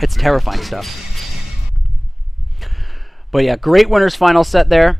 It's terrifying stuff. But yeah, great winners final set there.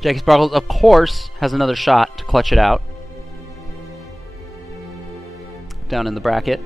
Jackie Sparkles, of course, has another shot to clutch it out. Down in the bracket.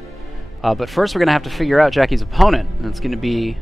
Uh, but first we're going to have to figure out Jackie's opponent. And it's going to be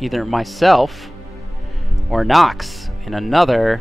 either myself or Nox in another...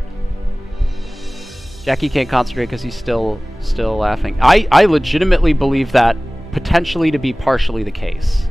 Jackie can't concentrate because he's still still laughing. I, I legitimately believe that potentially to be partially the case.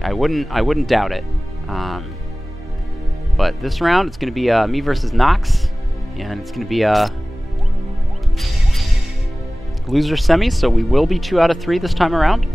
I wouldn't I wouldn't doubt it. Um, but this round it's going to be uh, me versus Nox, and it's going to be a uh, loser semi. So we will be two out of three this time around.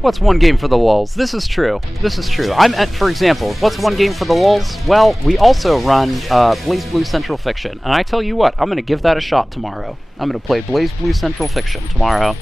What's one game for the lulz? This is true. This is true. I'm at, for example, what's one game for the lulz? Well, we also run uh, BlazBlue Central Fiction, and I tell you what, I'm gonna give that a shot tomorrow. I'm gonna play BlazBlue Central Fiction tomorrow.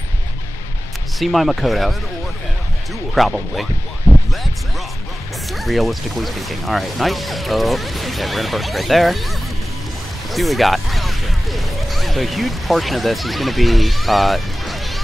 See my Makoto, probably. Realistically speaking. All right, nice. Oh, okay, we're gonna burst right there. Let's see what we got. So a huge portion of this is gonna be uh,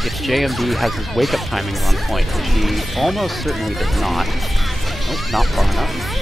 if JMD has his wake-up timing on point, which he almost certainly does not. Nope, not far enough.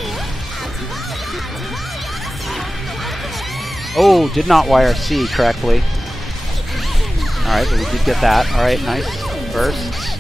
Oh, did not YRC correctly. Alright, but we did get that. Alright, nice. Bursts.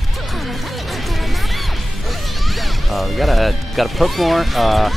Uh, we gotta gotta poke more. Uh,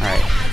all right.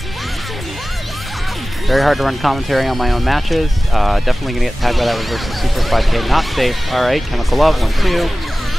Very hard to run commentary on my own matches. Uh, definitely gonna get tagged by that reversal super 5k. Not safe. All right, chemical love one two.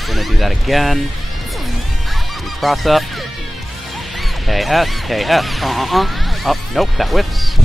Gonna do that again. We cross up. KS KS. Uh uh uh. Oh nope, that whiffs.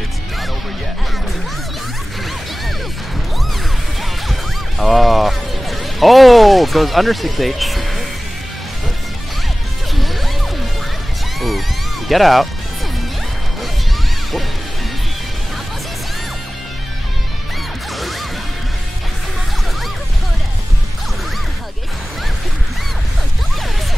It's not over yet. Oh. Oh, goes under 6H. Ooh, get out.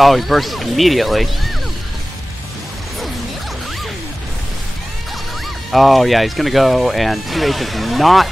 Oh, he bursts immediately. Oh yeah, he's gonna go, and 2H is not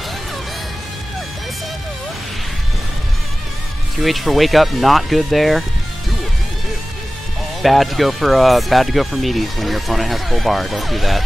2H for wake up, not good there. Bad to go for uh, bad to go for meaties when your opponent has full bar. Don't do that.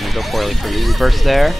Gonna go poorly for you. Reverse there.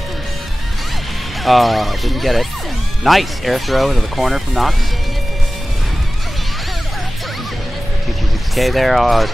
Uh, didn't get it. Nice air throw into the corner from Nox. 226k there. Uh,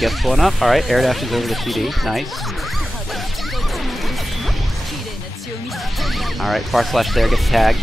gets blown up. All right, air dashes over to CD. Nice. All right, far slash there gets tagged.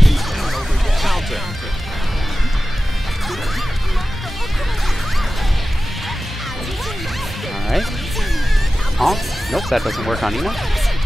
Nope, that doesn't work on I-No.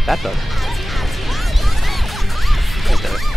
That does.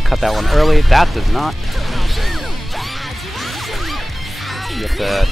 Cut that one early. That does not. You have to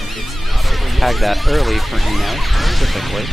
tag that early for I-No, specifically.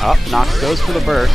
Up, oh, Nox goes for the burst.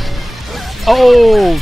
Oh!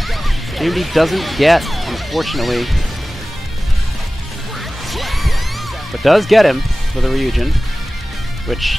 JMD doesn't get, unfortunately. But does get him with a Ryujin, which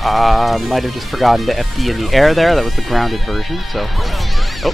uh, might have just forgotten to FD in the air there. That was the grounded version, so... Oh.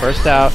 First out.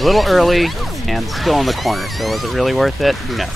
A little early, and still in the corner, so was it really worth it? Who knows.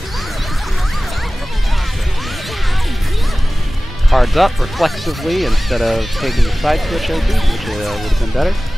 Cards up reflexively instead of taking the side switch open, which uh, would have been better.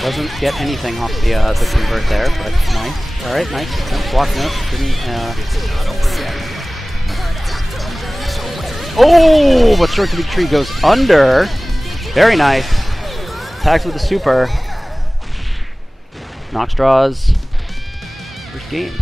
Doesn't get anything off the uh, the convert there, but nice. All right, nice. No, block note. Didn't. Uh... Oh, but short to big tree goes under. Very nice. Tags with the super. Nox draws. First game.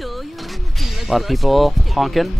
A lot of people honking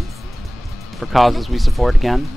for causes we support again.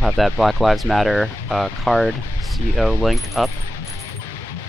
Have that Black Lives Matter uh, card CO link up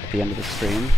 at the end of the stream.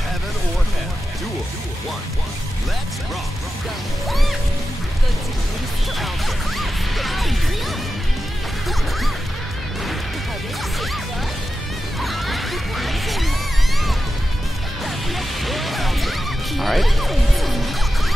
Heaven or hell. Duel. One. Let's rock. Alright.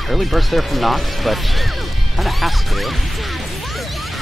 Early burst there from Nox, but kind of has to.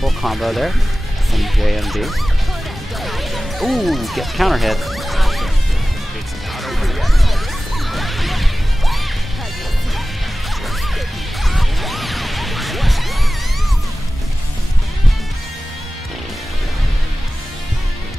Full combo there from JMD. Ooh, gets counter hit.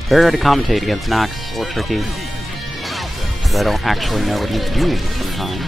Very hard to commentate against Nox, little tricky. Because I don't actually know what he's doing sometimes.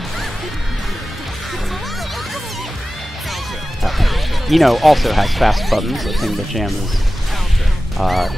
Uh, I-No also has fast buttons, a thing that Jam is uh,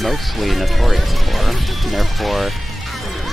mostly notorious for, and therefore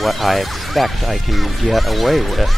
what I expect I can get away with.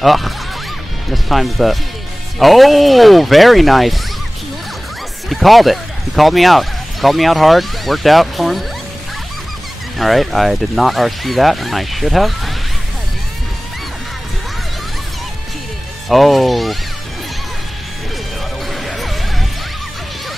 Ugh. This time's the... Oh, very nice. He called it. He called me out. Called me out hard. Worked out for him. Alright, I did not RC that, and I should have. Oh.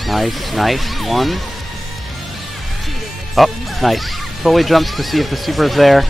Nice, nice. One. Oh, nice. Fully jumps to see if the super is there,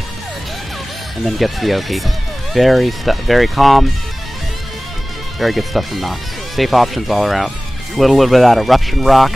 and then gets the Oki. Very, very calm. Very good stuff from Nox. Safe options all around. Little, little bit of that eruption rock.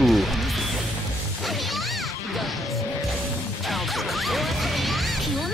Ooh.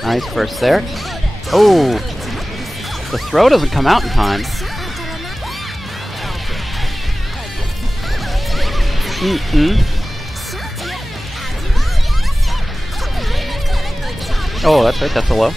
Nice burst there. Oh! The throw doesn't come out in time. Mm-mm. Oh, that's right, that's a low.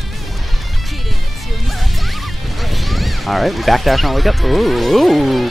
Alright, we backdash on wake up. Ooh, ooh.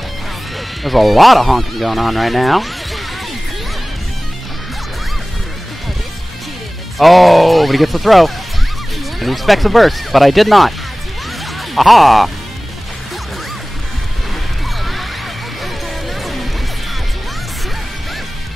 There's a lot of honking going on right now. Oh, but he gets the throw. He expects a burst, but I did not. Aha!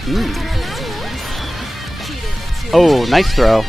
Mm. Oh, nice throw.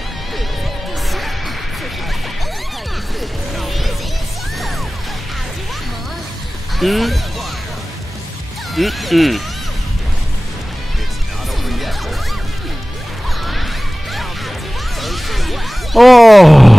Mm. Mm-mm. Oh!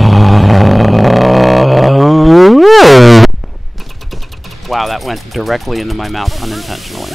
Wow, that went directly into my mouth unintentionally.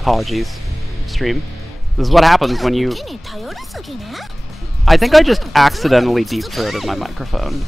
Apologies, stream. This is what happens when you... I think I just accidentally deep-throated my microphone.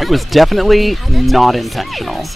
It was definitely not intentional.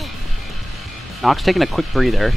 Nox taking a quick breather.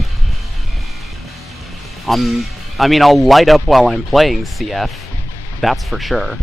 Um, I mean, I'll light up while I'm playing CF. That's for sure.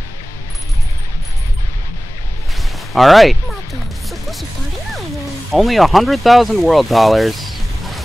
Alright. Only a hundred thousand world dollars.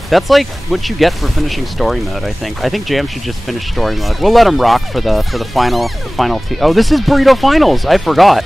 That's like what you get for finishing story mode, I think. I think Jam should just finish story mode. We'll let him rock for the for the final the final t Oh, this is Burrito Finals! I forgot.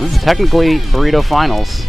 This is technically Burrito Finals.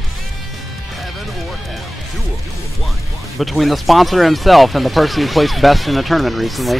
Heaven or hell. Duel. One. Between the sponsor himself and the person who placed best in a tournament recently.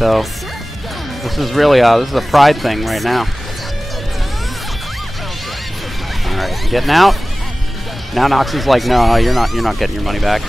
So, this is really uh, this is a pride thing right now. Alright, getting out. Now Nox is like, no, you're not you're not getting your money back.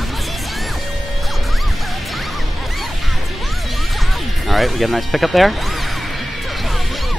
Alright, we get a nice pickup there.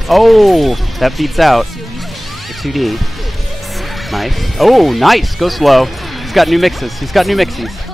Oh, that beats out. The 2D. Nice. Oh, nice! Go slow. He's got new mixes. He's got new mixies.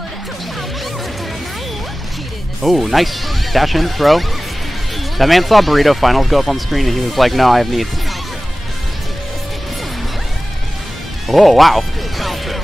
Oh, nice. Dash in, throw. That man saw Burrito Finals go up on the screen and he was like, no, I have needs. Oh, wow.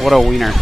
What a wiener.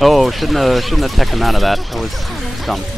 Oh, shouldn't have shouldn't have tech him out of that. That was dumb.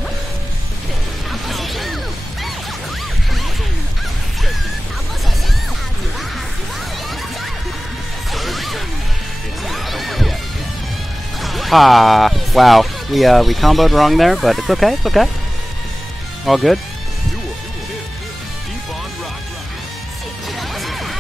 Ah, wow. We uh we comboed wrong there, but it's okay. It's okay. All good. Duel. Two. Keep on rocking.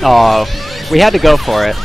Oh, we had to go for it.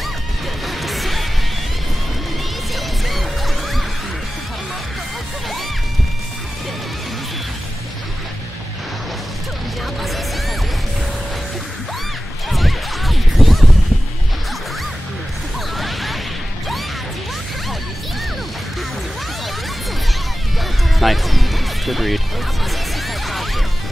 Good read.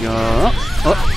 Yeah. Oh.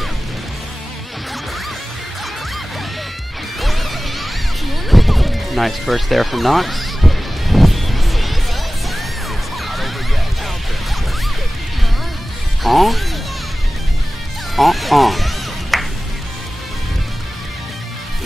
Nice burst there from Nox.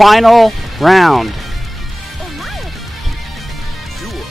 Final Round.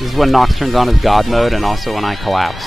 This is when Nox turns on his god mode and also when I collapse.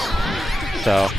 So,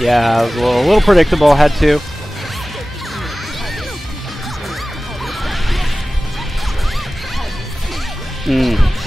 yeah, a little, a little predictable. Had to.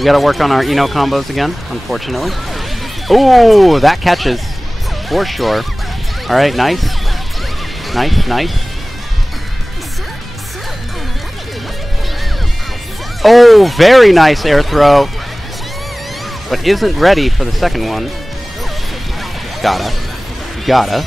We gotta work on our I-No combos again, unfortunately. Ooh, that catches. For sure. Alright, nice. Nice, nice. Oh, very nice air throw. But isn't ready for the second one. Gotta. Gotta.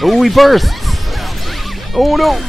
Oh, he bursts! Oh no!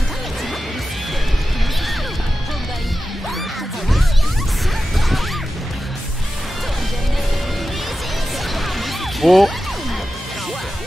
Oh!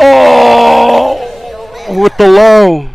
Oh! With the low!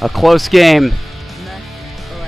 A close game.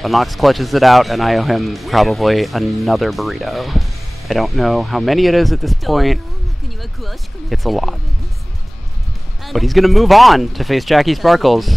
But Nox clutches it out, and I owe him probably another burrito. I don't know how many it is at this point. It's a lot. But he's going to move on to face Jackie Sparkles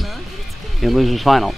in Losers Finals.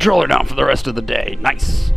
Controller down for the rest of the day. Nice.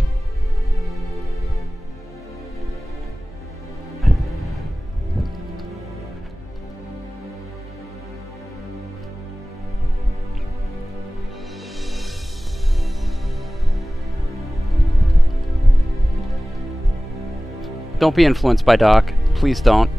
Don't be influenced by Doc. Please don't.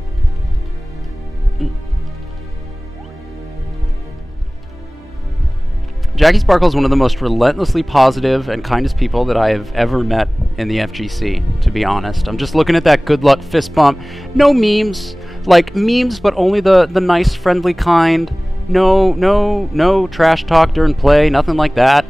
Jackie Sparkle is one of the most relentlessly positive and kindest people that I have ever met in the FGC, to be honest. I'm just looking at that good luck fist bump. No memes. Like memes, but only the, the nice, friendly kind. No, no, no trash talk during play, nothing like that.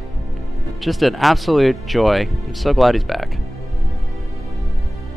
Just an absolute joy. I'm so glad he's back.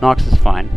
Nox is fine.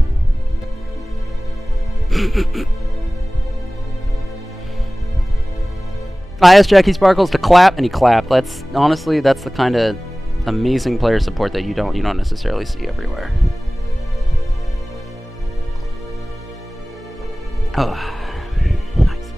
I asked Jackie Sparkles to clap, and he clapped. That's honestly, that's the kind of amazing player support that you don't you don't necessarily see everywhere. Oh, nice.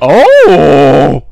Oh,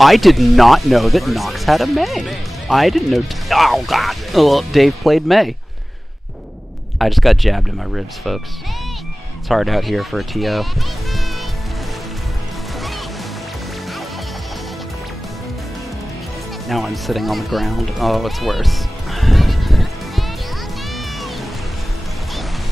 I did not know that Nox had a May. I didn't know. Oh God, oh, Dave played May. I just got jabbed in my ribs, folks. It's hard out here for a TO. Now I'm sitting on the ground. Oh, it's worse.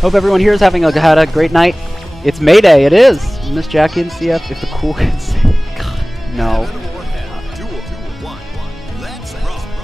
Hope everyone here is having a, had a great night. It's May Day. It is. Miss Jackie and CF. If the cool kids. God, no.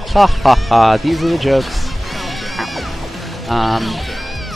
Ha ha ha. These are the jokes. Um.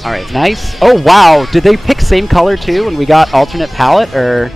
All right. Nice. Oh wow. Did they pick same color too? And we got alternate palette or?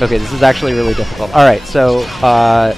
Okay, this is actually really difficult. All right. So. Uh,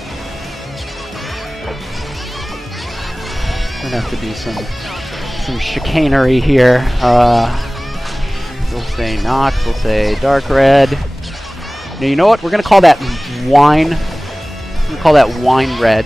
gonna have to do some some chicanery here. Uh, we'll say Nox. We'll say dark red. Now you know what? We're gonna call that wine. We're gonna call that wine red.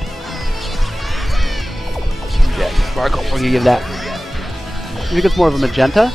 Yeah, sparkle. We're gonna give that. I think it's more of a magenta.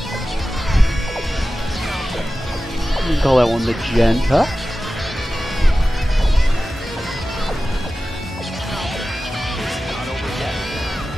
We can call that one magenta.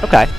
Okay.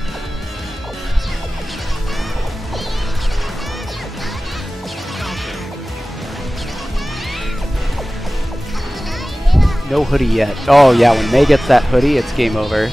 No hoodie yet. Oh yeah, when May gets that hoodie, it's game over.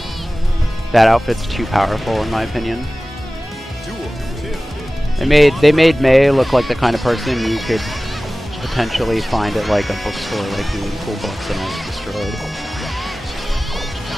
That outfit's too powerful in my opinion. They made they made May look like the kind of person you could potentially find at like a bookstore like doing cool books and I was destroyed.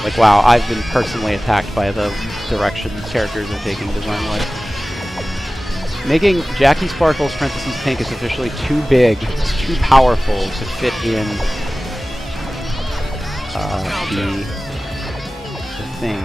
Like wow, I've been personally attacked by the direction characters are taking design wise. Making Jackie Sparkles parentheses pink is officially too big, it's too powerful to fit in uh, the, the thing.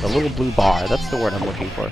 The little blue bar, that's the word I'm looking for.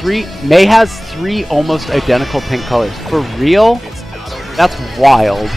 Three, May has three almost identical pink colors. For real? That's wild.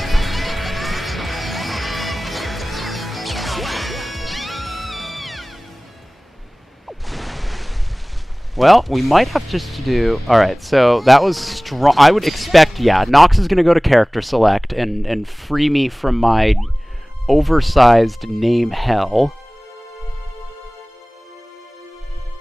Well, we might have just to do. All right, so that was strong. I would expect, yeah, Nox is going to go to character select and and free me from my oversized name hell.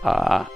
Uh,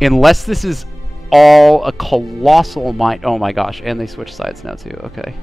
unless this is all a colossal mind. Oh my gosh, and they switch sides now too. Okay.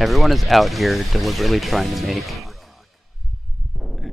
Everyone is out here deliberately trying to make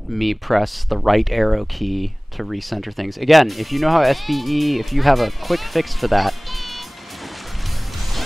me press the right arrow key to recenter things. Again, if you know how SBE, if you have a quick fix for that,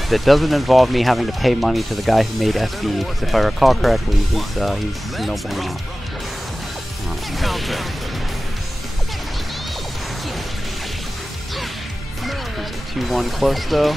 that doesn't involve me having to pay money to the guy who made SBE, because if I recall correctly, he's, uh, he's no bueno. Counter. there's a 2-1 close though.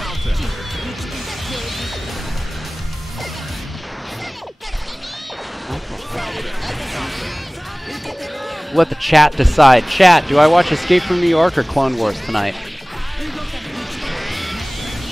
Let the chat decide. Chat, do I watch Escape from New York or Clone Wars tonight?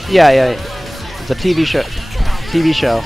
Yeah, yeah. It's a TV show. TV show.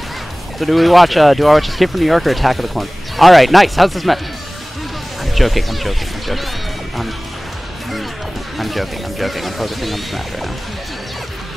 So do we watch? Uh, do I watch Escape from New York or Attack of the Clones? All right, nice. How's this match? I'm joking. I'm joking. I'm joking. I'm, I'm, I'm joking. I'm joking. I'm focusing on this match right now.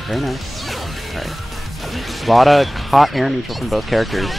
Very nice. All right. A lot of hot air neutral from both characters.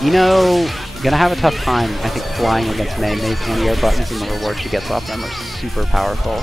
I-No gonna have a tough time, I think, flying against May. May's anti-air buttons and the reward she gets off them are super powerful.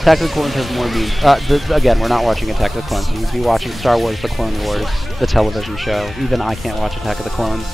Attack of the Clones has more means. Uh, th again, we're not watching Attack of the Clones. We'd be watching Star Wars: The Clone Wars, the television show. Even I can't watch Attack of the Clones.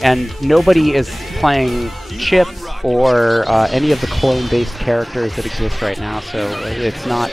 And nobody is playing Chip or uh, any of the clone-based characters that exist right now, so it's not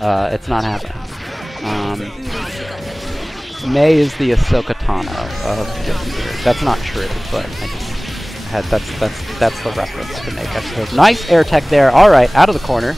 uh, it's not happening. Um, May is the Ahsoka Tano of Gear. That's not true, but I just had that's that's that's the reference to make, I suppose. Nice air tech there. All right, out of the corner.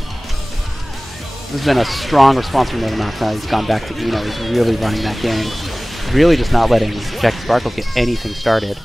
This has been a strong response from Novanox now. He's gone back to I-No. He's really running that game. Really just not letting Jackie Sparkles get anything started.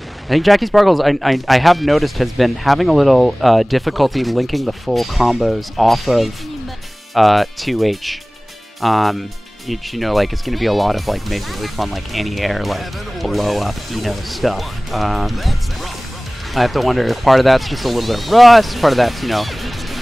I think Jackie Sparkles, I, I, I have noticed, has been having a little uh, difficulty linking the full combos off of uh, 2H. Um, you, know, like, it's going to be a lot of, like, maybe really fun, like, anti-air, like, blow-up, I-No stuff. Um, I have to wonder if part of that's just a little bit of rust, part of that's, you know,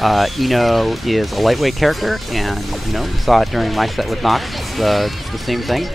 uh, I-No is a lightweight character, and, you know, we saw it during my set with Nox, the, the same thing.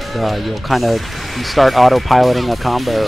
You'll kind of, you start auto-piloting a combo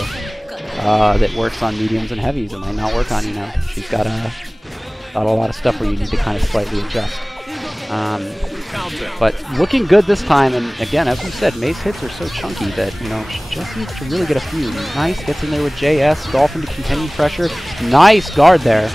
uh, that works on mediums and heavies. It might not work on, you know, she's got a, got a lot of stuff where you need to kind of slightly adjust. Um. But looking good this time, and again, as we said, May's hits are so chunky that, you know, she just needs to really get a few. Nice gets in there with JS, Dolphin to continue pressure. Nice guard there.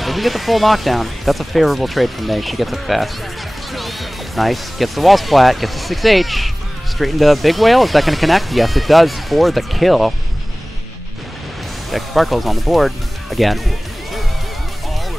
Doesn't get the full knockdown. That's a favorable trade from May. She gets it fast. Nice. Gets the wall splat, gets the 6H. Straight into Big Whale. Is that going to connect? Yes, it does for the kill. Jack Sparkles on the board again.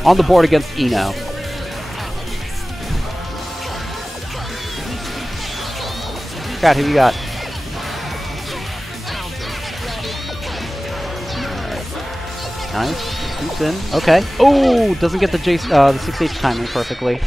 On the board against I-No. Cat, who you got? Nice. Scoops in. Okay. Oh, doesn't get the uh, the 6H timing perfectly.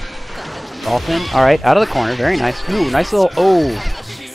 Dolphin. All right, out of the corner. Very nice. Ooh, nice little. Oh,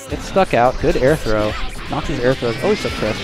it's stuck out. Good air throw. His air throws. Always so crisp.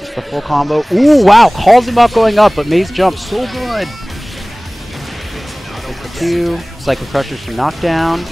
Just the full combo. Ooh, wow. Calls him out going up, but Maze jump so good. Two. Cycle crushers for knockdown.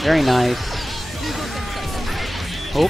Very nice. Oh.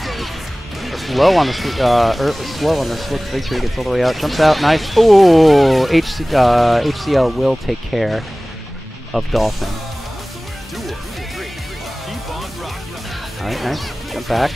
Slow on the uh, er, slow on the sure he gets all the way out. Jumps out. Nice. Oh, HC, uh, HCL will take care of Dolphin. All right, nice. Jump back.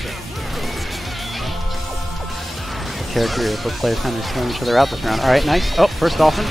The character, both players kind of slowing each other out this round. All right, nice. Oh, first Dolphin.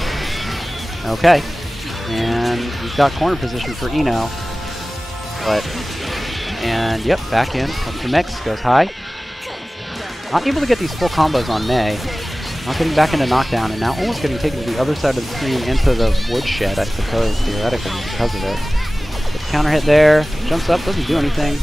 Okay. And we've got corner position for I-No. But, and yep, back in. Comes the mix, goes high. Not able to get these full combos on May. Not getting back into knockdown, and now almost getting taken to the other side of the screen into the woodshed, I suppose, theoretically, because of it. Gets counter hit there. Jumps up, doesn't do anything.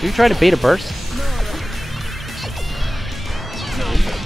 Do you try to bait a burst?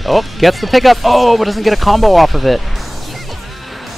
Oh, gets the pickup. Oh, but doesn't get a combo off of it.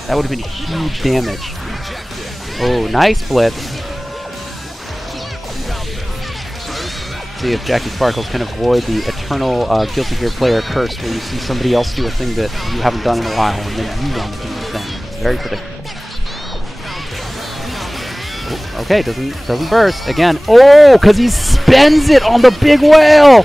That would have been huge damage. Oh, nice blitz. See if Jackie Sparkles can avoid the eternal uh, Guilty Gear player curse where you see somebody else do a thing that you haven't done in a while and then you want to do the thing. It's very predictable. Oh, okay, doesn't doesn't burst again. Oh, because he spends it on the big whale.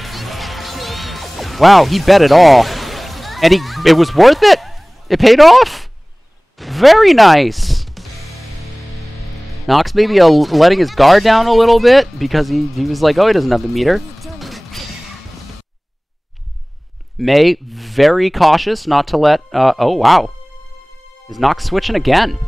Wow, he bet it all, and he it was worth it. It paid off. Very nice. Nox maybe a, letting his guard down a little bit because he, he was like, oh, he doesn't have the meter. May very cautious not to let. Uh, oh wow, is Nox switching again?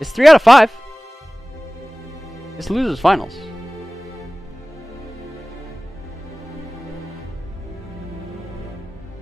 It's three out of five. This loses finals.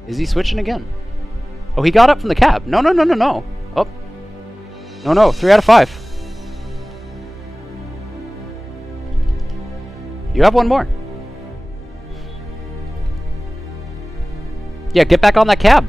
Is he switching again? Oh, he got up from the cab. No, no, no, no, no. No, no. Three out of five. You have one more. Yeah, get back on that cab.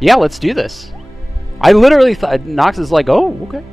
Yeah, let's do this. I literally thought Nox is like, oh, okay.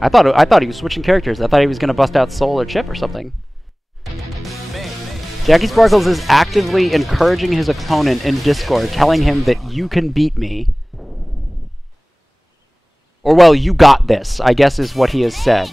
I thought I thought he was switching characters. I thought he was gonna bust out Soul or Chip or something. Jackie Sparkles is actively encouraging his opponent in Discord, telling him that you can beat me. Or well, you got this, I guess is what he has said.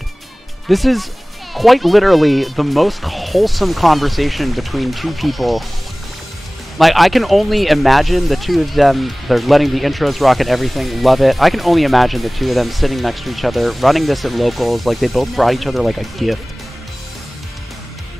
This is quite literally the most wholesome conversation between two people like, I can only imagine the two of them, they're letting the intros rock and everything, love it. I can only imagine the two of them sitting next to each other, running this at locals, like they both brought each other like a gift.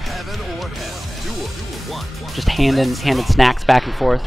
Heaven or hell. Duel. Duel. One. One. Just handing, handing snacks back and forth.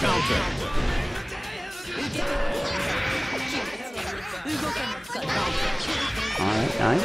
Counter. Nice.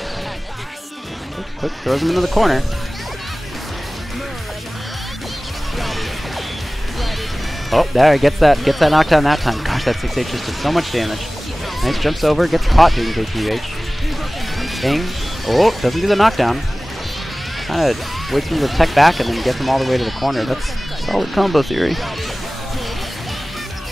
Quick, quick, throws him into the corner. Oh, there, gets that gets that knockdown that time. Gosh, that 6H just did so much damage. Nice, jumps over, gets caught doing JQH. Bing. Oh, doesn't do the knockdown. Kind of waits for him to tech back and then gets him all the way to the corner. That's solid combo theory.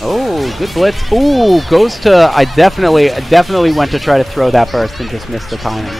Oh, good blitz. Ooh, goes to... I definitely, definitely went to try to throw that burst and just missed the timing.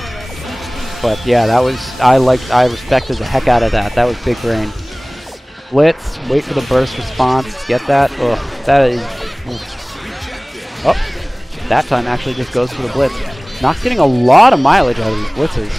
But yeah, that was... I liked... I respected the heck out of that. That was big brain. Blitz, wait for the burst response, get that. Ugh, that is... Oh, that time actually just goes for the blitz. Not getting a lot of mileage out of these blitzes.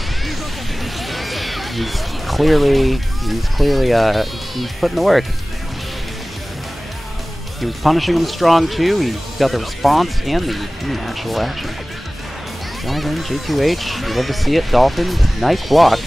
He's clearly... He's clearly, uh... He's putting the work. He was punishing him strong too. He got the response and the, and the actual action. In, J2H. You love to see it. Dolphin, nice block.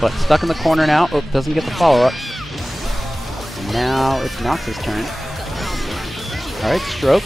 But stuck in the corner now. Oh, doesn't get the follow up. Now it's Nox's turn. Alright, stroke.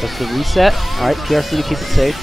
Just the reset. Alright, PRC to keep it safe.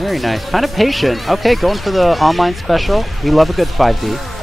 Very nice. Kind of patient. Okay, going for the online special. We love a good 5D.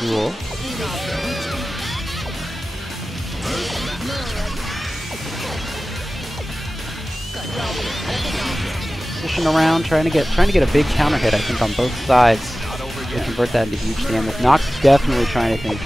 Cool. Pushing around, trying to get trying to get a big counter hit, I think, on both sides. To convert that into huge damage. Nox is definitely trying to think.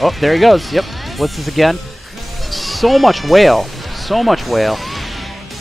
Oh, there he goes. Yep. What's this again. So much whale. So much whale.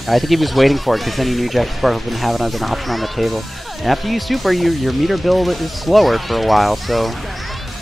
I think he was waiting for it because then he knew Jack Sparkle didn't have it as an option on the table. And after you super, you, your meter build is slower for a while, so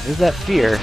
there's that fear.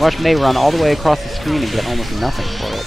Watch May run all the way across the screen and get almost nothing for it.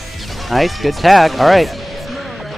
Nice, good tag. All right.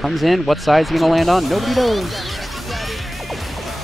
Comes in. What side is he going to land on? Nobody knows.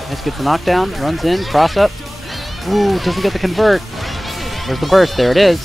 Nice, gets the knockdown. Runs in. Cross up. Ooh, doesn't get the convert. Where's the burst? There it is.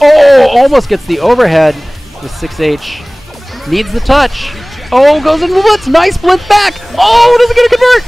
Oh, almost gets the overhead with 6H. Needs the touch. Oh, goes into the blitz. Nice blitz back. Oh, doesn't get a convert.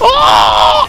Oh!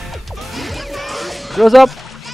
Throws up.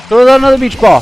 Throws out another beach ball.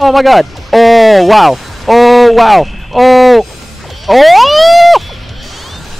Oh my god. Oh wow. Oh wow. Oh. Oh!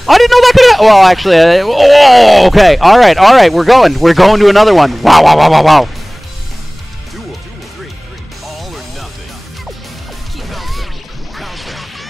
I didn't know that could have. Well, actually, uh, oh, okay. All right, all right. We're going. We're going to another one. Wow, wow, wow, wow, wow.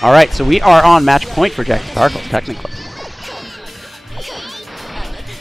All right, so we are on match point for Jack Sparkles, technically.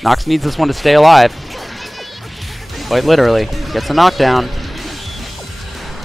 Nox needs this one to stay alive. Quite literally. Gets a knockdown.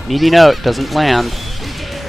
Meaty note doesn't land.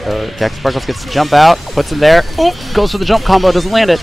So Jack Sparkles gets to jump out, puts him there. Oh, goes for the jump combo, doesn't land it.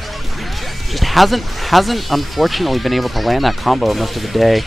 Just hasn't hasn't unfortunately been able to land that combo most of the day.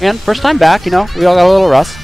And first time back, you know, we all got a little rust.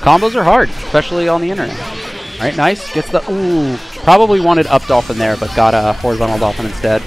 Combos are hard, especially on the internet. Alright, nice. Gets the... Ooh. Probably wanted up dolphin there, but got a horizontal dolphin instead.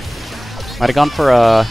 Might have gone for a...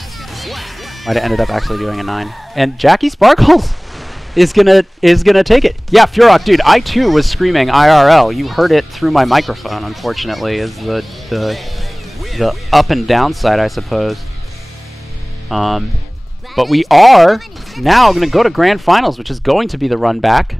Might have ended up actually doing a 9. And Jackie Sparkles is gonna is gonna take it. Yeah, Furok, dude, I too was screaming IRL. You heard it through my microphone, unfortunately, is the the the up and down side, I suppose. Um, but we are now going to go to grand finals, which is going to be the run back.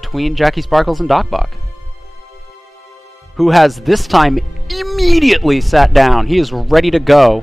Between Jackie Sparkles and Docbach. Who has this time immediately sat down. He is ready to go.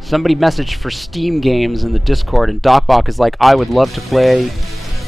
Somebody messaged for Steam games in the Discord, and Docbach is like, I would love to play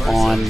on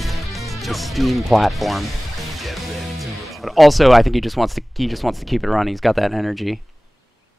the Steam platform. But also, I think he just wants to he just wants to keep it running. He's got that energy.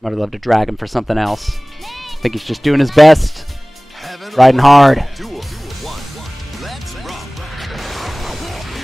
Might have loved to drag him for something else. I think he's just doing his best, riding hard.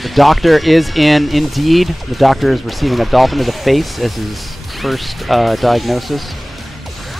The doctor is in, indeed. The doctor is receiving a dolphin to the face as his first uh, diagnosis.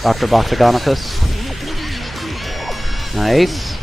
Dr. Boxagonicus. Nice.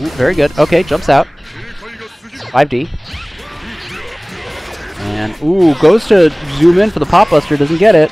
Ooh, very good. Okay, jumps out. 5D. And, ooh, goes to zoom in for the Pop Buster, doesn't get it.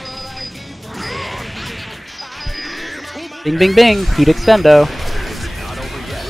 Bing, bing, bing. Heat Extendo.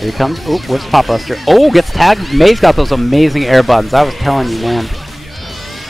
Here he comes. Ooh, whips Pop Buster. Oh, gets tagged. May's got those amazing air buttons. I was telling you, man.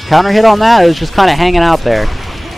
Counter hit on that. It was just kind of hanging out there.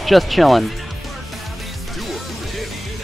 Just chilling.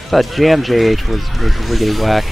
thought Jam JH was, was wiggity whack.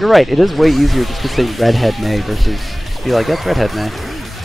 You're right, it is way easier just to say Redhead May versus be like, that's Redhead May.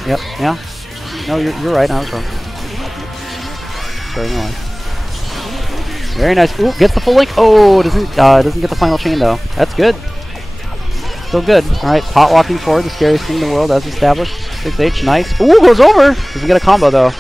Yep, yeah. No, you're, you're right, I was wrong. Sorry, no. Very nice. Ooh, gets the full link. Oh, doesn't uh, doesn't get the final chain though. That's good. Still good. All right, pot walking forward, the scariest thing in the world as established. 6H, nice. Ooh, goes over. Doesn't get a combo though.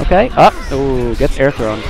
Okay, up. Ooh, gets air thrown.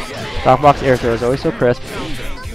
Stock box air throw is always so crisp.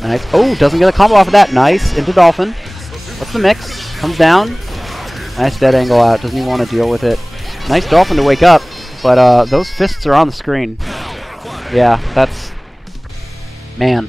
Nice. Oh, doesn't get a combo off of that. Nice. Into Dolphin. What's the mix? Comes down. Nice dead angle out. Doesn't even want to deal with it. Nice Dolphin to wake up. But uh, those fists are on the screen. Yeah, that's... Man.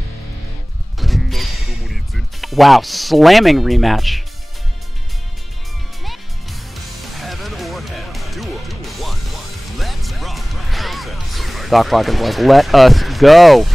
Wow, slamming rematch. Heaven or hell. Duel. One. Let's. Doc Block is like, let us go.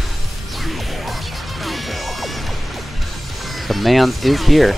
The man's is here.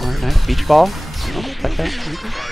Alright, nice. Beach ball. Oh,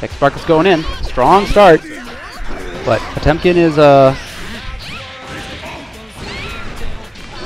that. Alright. Going in. Strong start. But Potemkin is, uh...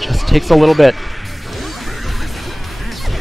Just takes a little bit.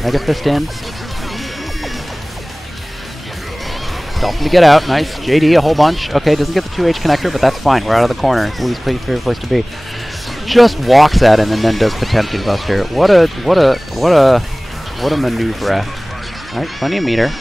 Mega Fist in. Dolphin to get out. Nice. JD, a whole bunch. Okay, doesn't get the 2H connector, but that's fine. We're out of the corner. It's Lee's favorite place to be. Just walks at him and then does Potemkin Buster. What a, what a, what a, what a maneuver. Alright, plenty of meter.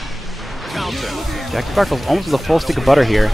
Jack Sparkles almost with a full stick of butter here.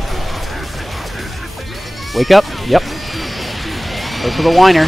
Wake up. Yep. Goes for the whiner.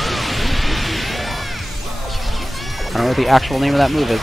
I don't know what the actual name of that move is.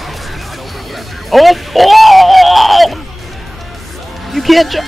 Oh! Oh! You can't jump.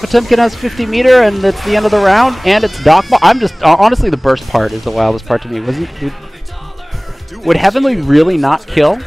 Potemkin has 50 meter, and it's the end of the round, and it's Doc. I'm just uh, honestly the burst part is the wildest part to me. Wasn't would, would Heavenly really not kill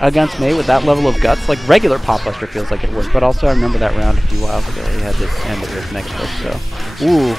against May with that level of guts? Like regular Pop Buster feels like it would, but also I remember that round a few whiles ago. He had to end it with next push. So, ooh,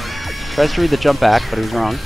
tries to read the jump back, but he was wrong.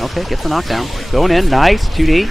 Okay, gets the knockdown. Going in, nice, 2D.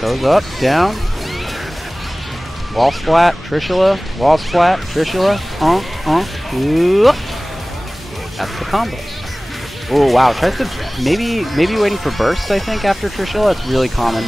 Goes up, down. Wall splat, Trishula, wall splat, Trishula, uh, uh, ooh. That's the combo. Oh wow, tries to maybe maybe waiting for bursts. I think after Trishula, it's really common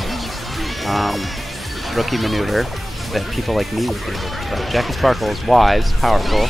um, rookie maneuver that people like me would do. But Jackie Sparkle is wise, powerful.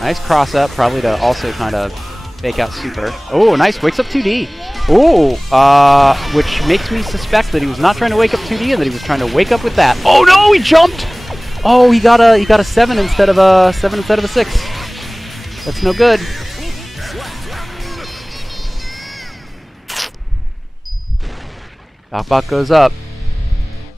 Nice cross up, probably to also kind of fake out super. Oh, nice wakes up 2D. Oh, uh, which makes me suspect that he was not trying to wake up 2D and that he was trying to wake up with that. Oh no, he jumped. Oh, he got a he got a seven instead of a seven instead of a six. That's no good. Knockback goes up.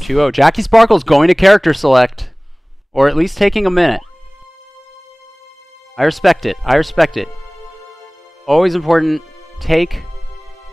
Two zero. Jackie Sparkle's going to character select. Or at least taking a minute. I respect it. I respect it. Always important. Take.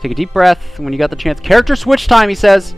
Take a deep breath when you got the chance. Character switch time, he says.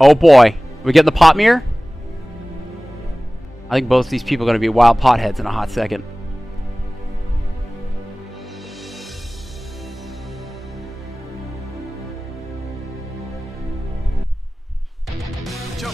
Oh boy. We getting the pot mirror? I think both these people are going to be wild potheads in a hot second.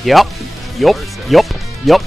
Yep. Yup. Yup. Yup.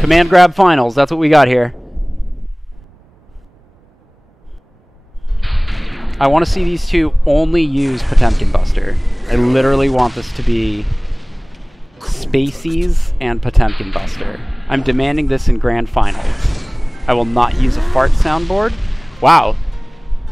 Command grab finals. That's what we got here. I want to see these two only use Potemkin Buster. I literally want this to be Spaceys and Potemkin Buster. I'm demanding this in grand finals. I will not use a fart soundboard. Wow.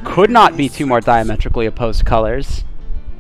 Could not be two more diametrically opposed colors.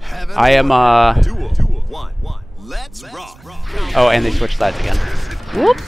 I am, uh... Duel. Duel. One. One. Let's rock. Oh, and they switch sides again. Whoop.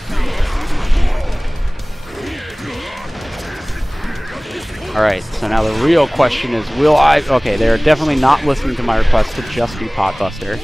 Alright, so now the real question is, will I... Okay, they're definitely not listening to my request to just be Potbuster.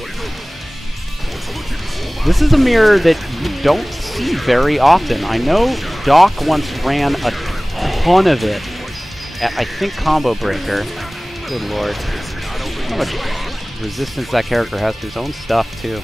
This is a mirror that you don't see very often. I know Doc once ran a ton of it at, I think, Combo Breaker. Good lord. How much resistance that character has to his own stuff, too.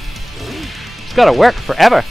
It's gotta work forever.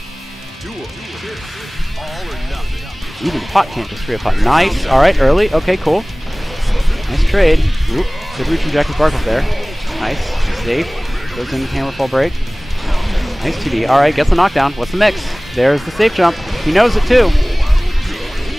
Even pot can't just free a pot. Nice. All right, early. Okay, cool. Nice trade. Oop. Good reach from Jackie Sparkles there. Nice. Safe. Goes in the hammerfall break. Nice 2D. All right, gets the knockdown. What's the mix? There's the safe jump. He knows it too.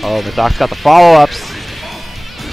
Oh, the Doc's got the follow-ups.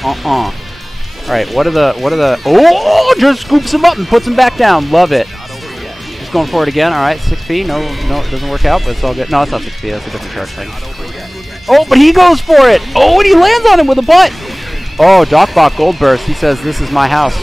Uh-uh. All right, what are the what are the? Oh, just scoops him up and puts him back down. Love it. Just going for it again. All right, 6B. No, no, it doesn't work out, but it's all good. No, it's not 6B. That's a different charge thing. Oh, but he goes for it. Oh, and he lands on him with a butt. Oh, Docbot Gold Burst. He says, "This is my house.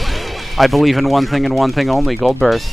I believe in one thing and one thing only: Gold Burst."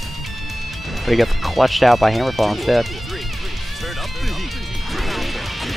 But he gets clutched out by Hammerfall instead.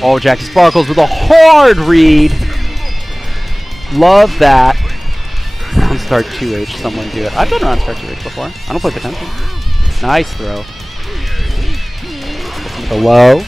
Oh, Jackie Sparkles with a hard read. Love that. Round start 2H, someone do it. I've done round start 2H before. I don't play Potemkin. Nice throw. The low.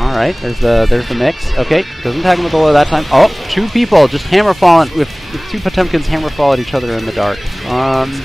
All right, there's the there's the mix. Okay, doesn't tag him with the low that time. Oh, two people just hammer falling with, with two Potemkins hammer fall at each other in the dark. Um,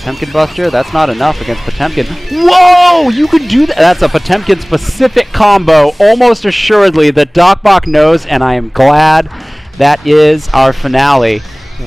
Potemkin Buster, that's not enough against Potemkin. Whoa! You can do that! That's a Potemkin specific combo, almost assuredly, that DocBok knows, and I am glad that is our finale.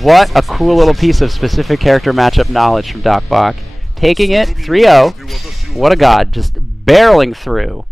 What a cool little piece of specific character matchup knowledge from DocBok. Taking it 3-0. What a god. Just barreling through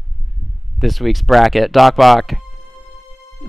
this week's bracket. DocBok.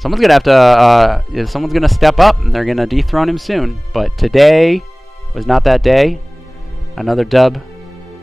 Someone's gonna have to, uh, someone's gonna step up and they're gonna dethrone him soon. But today was not that day. Another dub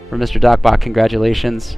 for Mr. Docbot. Congratulations.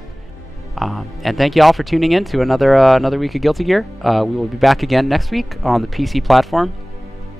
Um, and thank you all for tuning in to another uh, another week of Guilty Gear. Uh, we will be back again next week on the PC platform.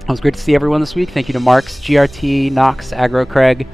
It was great to see everyone this week. Thank you to Marks, GRT, Nox, Agro Craig,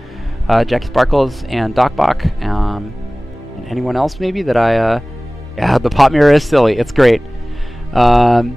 uh, Jackie Sparkles, and Docbok, um, and anyone else maybe that I. Uh, yeah, the pot mirror is silly. It's great. Um,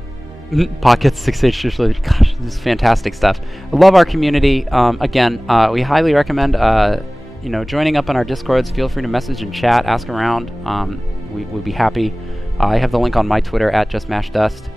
Pockets 6H Gosh, this is fantastic stuff. I love our community. Um, again, uh, we highly recommend uh, you know joining up on our discords. Feel free to message and chat, ask around. Um, we would be happy. Uh, I have the link on my Twitter at justmashdust,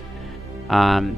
um,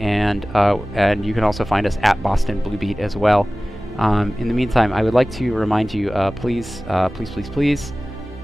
and uh, and you can also find us at Boston Blue Beat as well. Um, in the meantime, I would like to remind you, uh, please, uh, please, please, please,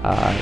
uh,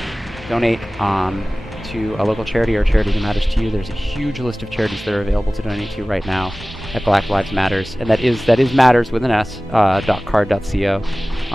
donate um, to a local charity or a charity that matters to you. There's a huge list of charities that are available to donate to right now at Black Lives Matters, and that is that is matters with an S. Uh, dot carrd.co,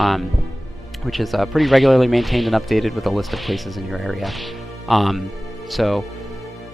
um, which is uh, pretty regularly maintained and updated with a list of places in your area. Um, so,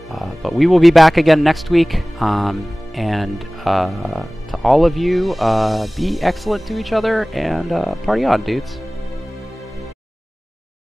uh, but we will be back again next week, um, and uh, to all of you, uh, be excellent to each other and uh, party on, dudes.